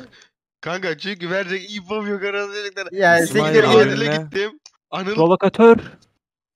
Kanka çünkü verecek infom yok aranızda. Yani İsmail sektere abi. girdi. Adil'e gittim. Anıl Provokatör.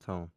Tamam.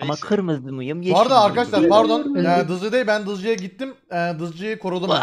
Ama Neyse. kırmızı mıyım? Yeşil Bu arada miyim? arkadaşlar pardon. E, Dızcı değil ben Dızcı'ya gittim. E, Dızcı'yı korudum ben.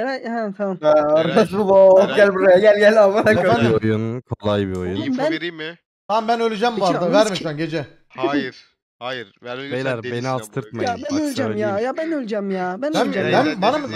Eray ha tamam. Orası bu. Eray. Gel buraya gel gel amına koyayım. Bir oyun, kolay bir oyun. Info Ben- vereyim mi? Tamam ben öleceğim bu Peki, arada. Verme ki- şu an gece. Hayır. Hayır. Vermek Beyler, beni astırtmayın. Ya ben Bak öleceğim ya. söyleyeyim. Ya ben öleceğim ya. Ben Ben- öleceğim. ben- ya. bana mı-.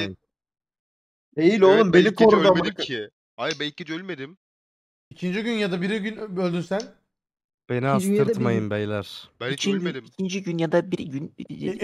Değil Evet, oğlum ben beni ilk gece korudu amına ölmedim koyayım. ki. Hayır ben ilk gece ölmedim. İkinci gün ya da biri gün öldün sen. Beni da astırtmayın bir- beyler. Ben hiç İkinci, ölmedim. ikinci gün ya da bir gün. İkinci gün.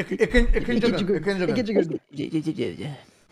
İkinci gün. İkinci gün.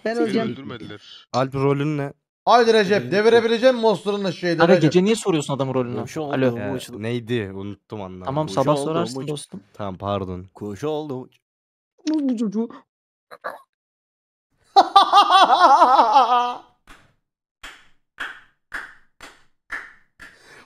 Ben Beni öleceğim. öldürmediler. Alp rolün ne? Haydi Recep devirebileceğim monster'ın şeyde Kanka Recep. gece niye soruyorsun adamın rolünü? Kuş oldu. Alo. Açıldı. neydi? Unuttum anlamı. Tamam sabah oldu, sorarsın dostum. Tamam pardon. Kuş oldu. Bu çocuğu.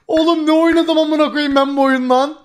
Oğlum ne oynadım amına koyayım ben bu oyundan.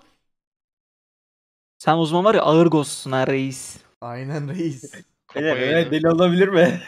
Sen uzman var ya ağır ghostsun ha reis. Aynen reis. Evet, evet deli olabilir mi?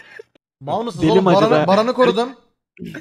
Mal mısınız Deli oğlum? mi acaba? Baran'ı, Baran'ı korudum.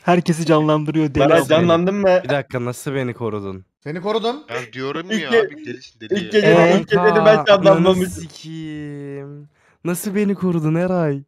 Herkesi canlandırıyor deli. Baran canlandın mı? Bir dakika nasıl beni korudun? Seni korudum. Ya diyorum İlk ya ge- abi delisin deli. İlk gece ilk gece de ben Kanka, canlanmamışım. sikeyim. Nasıl beni korudun Eray?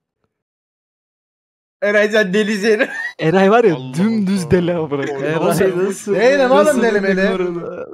Eray sen delisin. Eray var ya Allah dümdüz deli amına koyayım. Eray nasıl? Değilim nasıl oğlum beni delimeli.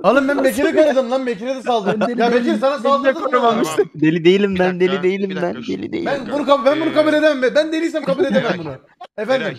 Oğlum ben Bekir'i korudum lan. Bekir'e de saldım. Ben deli ya Bekir sana saldırdım mı? Deli değilim ben dakika, deli değilim ben deli değilim. Ben bunu, kab- ben bunu kabul Ee, edemem. Ben deliysem kabul edemem bunu. Efendim. Eray.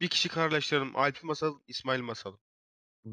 Bir kişi kararlaştıralım. Alp'i masal, İsmail masal.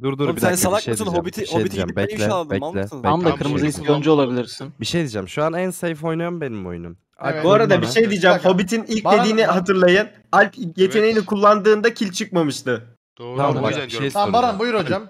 Dur dur Oğlum bir sen dakika salak bir şey mısın? Hobbit'i- şey Hobbit'i gidip ben Bekle, inşa aldım, bekle. Tam da kırmızı şey ispiyoncu olabilirsin. Bir şey diyeceğim. Şu an en safe oynayan benim oyunum. Evet. Bu arada bir şey diyeceğim. dakika. Hobbit'in ilk Bana- dediğini hatırlayın. Alp yeteneğini Evet. kullandığında kill çıkmamıştı. Doğru. Tamam, o bak, yüzden şey Tamam Baran buyur hocam.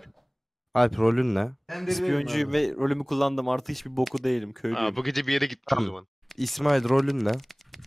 Alp rolün ne? İspiyoncuyum ve rolümü kullandım. Artık hiçbir boku değilim. Köylüyüm. Aa, bu gece bir yere gitmiş Tamam. o zaman. İsmail rolün ne?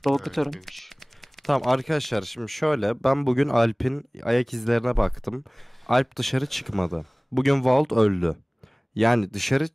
Provokatörüm. Tamam arkadaşlar şimdi şöyle ben bugün Alp'in ayak izlerine baktım. Alp dışarı çıkmadı. Bugün Vault öldü. Yani dışarı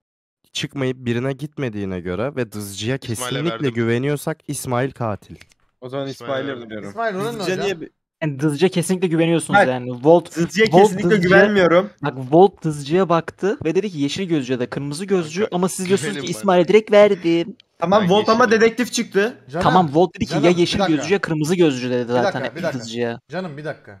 çıkmayıp birine gitmediğine göre ve dızcıya İsmail'e kesinlikle verdim. güveniyorsak İsmail katil. O zaman İsmail'e İsmail'e veriyorum. İsmail rolün ne Sizce hocam? niye bir- Yani dızcıya kesinlikle güveniyorsunuz Bak, yani. Volt Zılcı'ya Volt kesinlikle dızcıya- güvenmiyorum. Bak Volt dızcıya baktı ve dedi ki yeşil gözcü ya da kırmızı gözcü Kanka, ama siz diyorsunuz ki bana. İsmail'e direkt verdim. Tamam Ben Volt ama yeşilim. dedektif çıktı. Canım, Tamam Volt dedi ki canım, ya bir yeşil dakika. gözcü ya kırmızı gözcü dedi zaten dakika, bir dakika. dızcıya. Canım bir dakika.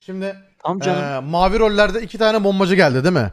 Şimdi Tamam canım. eee, mavi rollerde iki tane bombacı geldi değil mi?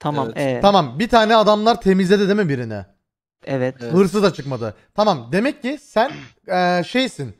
Tamam. evet. ee, Tamam bir tane adamlar temizledi değil mi birini? Evet. Evet. Hırsız da çıkmadı. Tamam demek ki sen eee, şeysin.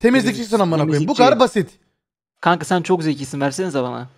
Temizlikçisin amına koyayım. Bu kadar basit. Kanka sen çok zekisin versenize bana.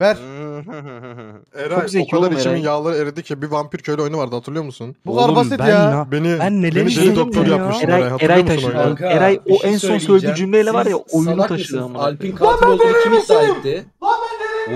Ver. Eray Çok zeki o kadar oğlum içimin Eray. yağları eridi ki bir vampir köylü oyunu vardı hatırlıyor musun? Bu kadar basit ben ya. ya- Beni, Ben neler beni deli izledim doktor ya. yapmıştın Eray, Eray, Eray taşıdı. Kanka, Eray o şey en son söylediği cümleyle var ya oyunu taşıdı amına. Alp'in katil olduğunu kim iddia etti?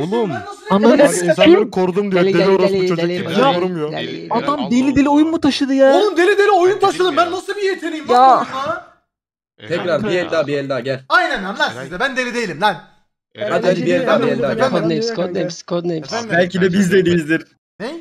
Oğlum Ananı insanları korudum diyor. Deli, Deli deli, orospu deli, çocuk deli, gibi deli. Deli- Adam deli deli oyun mu taşıdı ya? Oğlum deli deli oyun taşıdım. Ben nasıl bir yeteneğim Ya. lan lan? Tekrar bir el daha bir el daha gel. Aynen lan lan sizde. Ben deli değilim lan. Hadi hadi bir el daha bir el daha gel. Codenames, Codenames, Codenames. Belki de biz deliyizdir. Ne?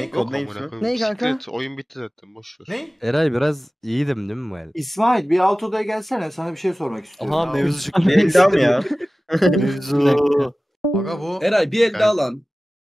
Ne? Yok. Neymiş amına koyayım, Ney kanka? Secret, Oyun bitti zaten boş ver. Ne? Eray biraz iyiydim değil mi bu el? İsmail bir alt odaya gelsene sana bir şey sormak istiyorum. Aha mevzu çıktı. Elda mı ya? mevzu. Aga bu. Eray bir el daha lan.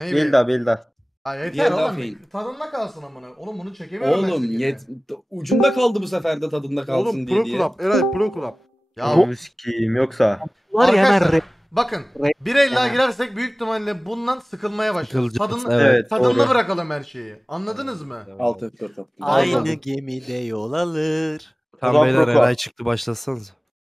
Ne Bir daha bir daha. Ha, Bir yeter el daha oğlum. fail. Tadında kalsın amına. Oğlum bunu çekemiyorum ben Oğlum yet ucunda kaldı bu sefer de tadında kalsın Oğlum diye Pro diye. Club. Eray Pro Club. Ya Bu sikiyim yoksa. Var ya hemen Arkadaşlar, re- bakın Re- bir el daha Yani. girersek büyük ihtimalle bundan sıkılmaya başlarız. Sıkılacağız, Tadını, evet. tadında doğru. bırakalım her şeyi. Anladınız mı? Alt F4 at. Aynı gemide yol alır. Tam Ulan beyler Proko. Eray çıktı başlasanız.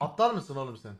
Aptal mısın oğlum sen?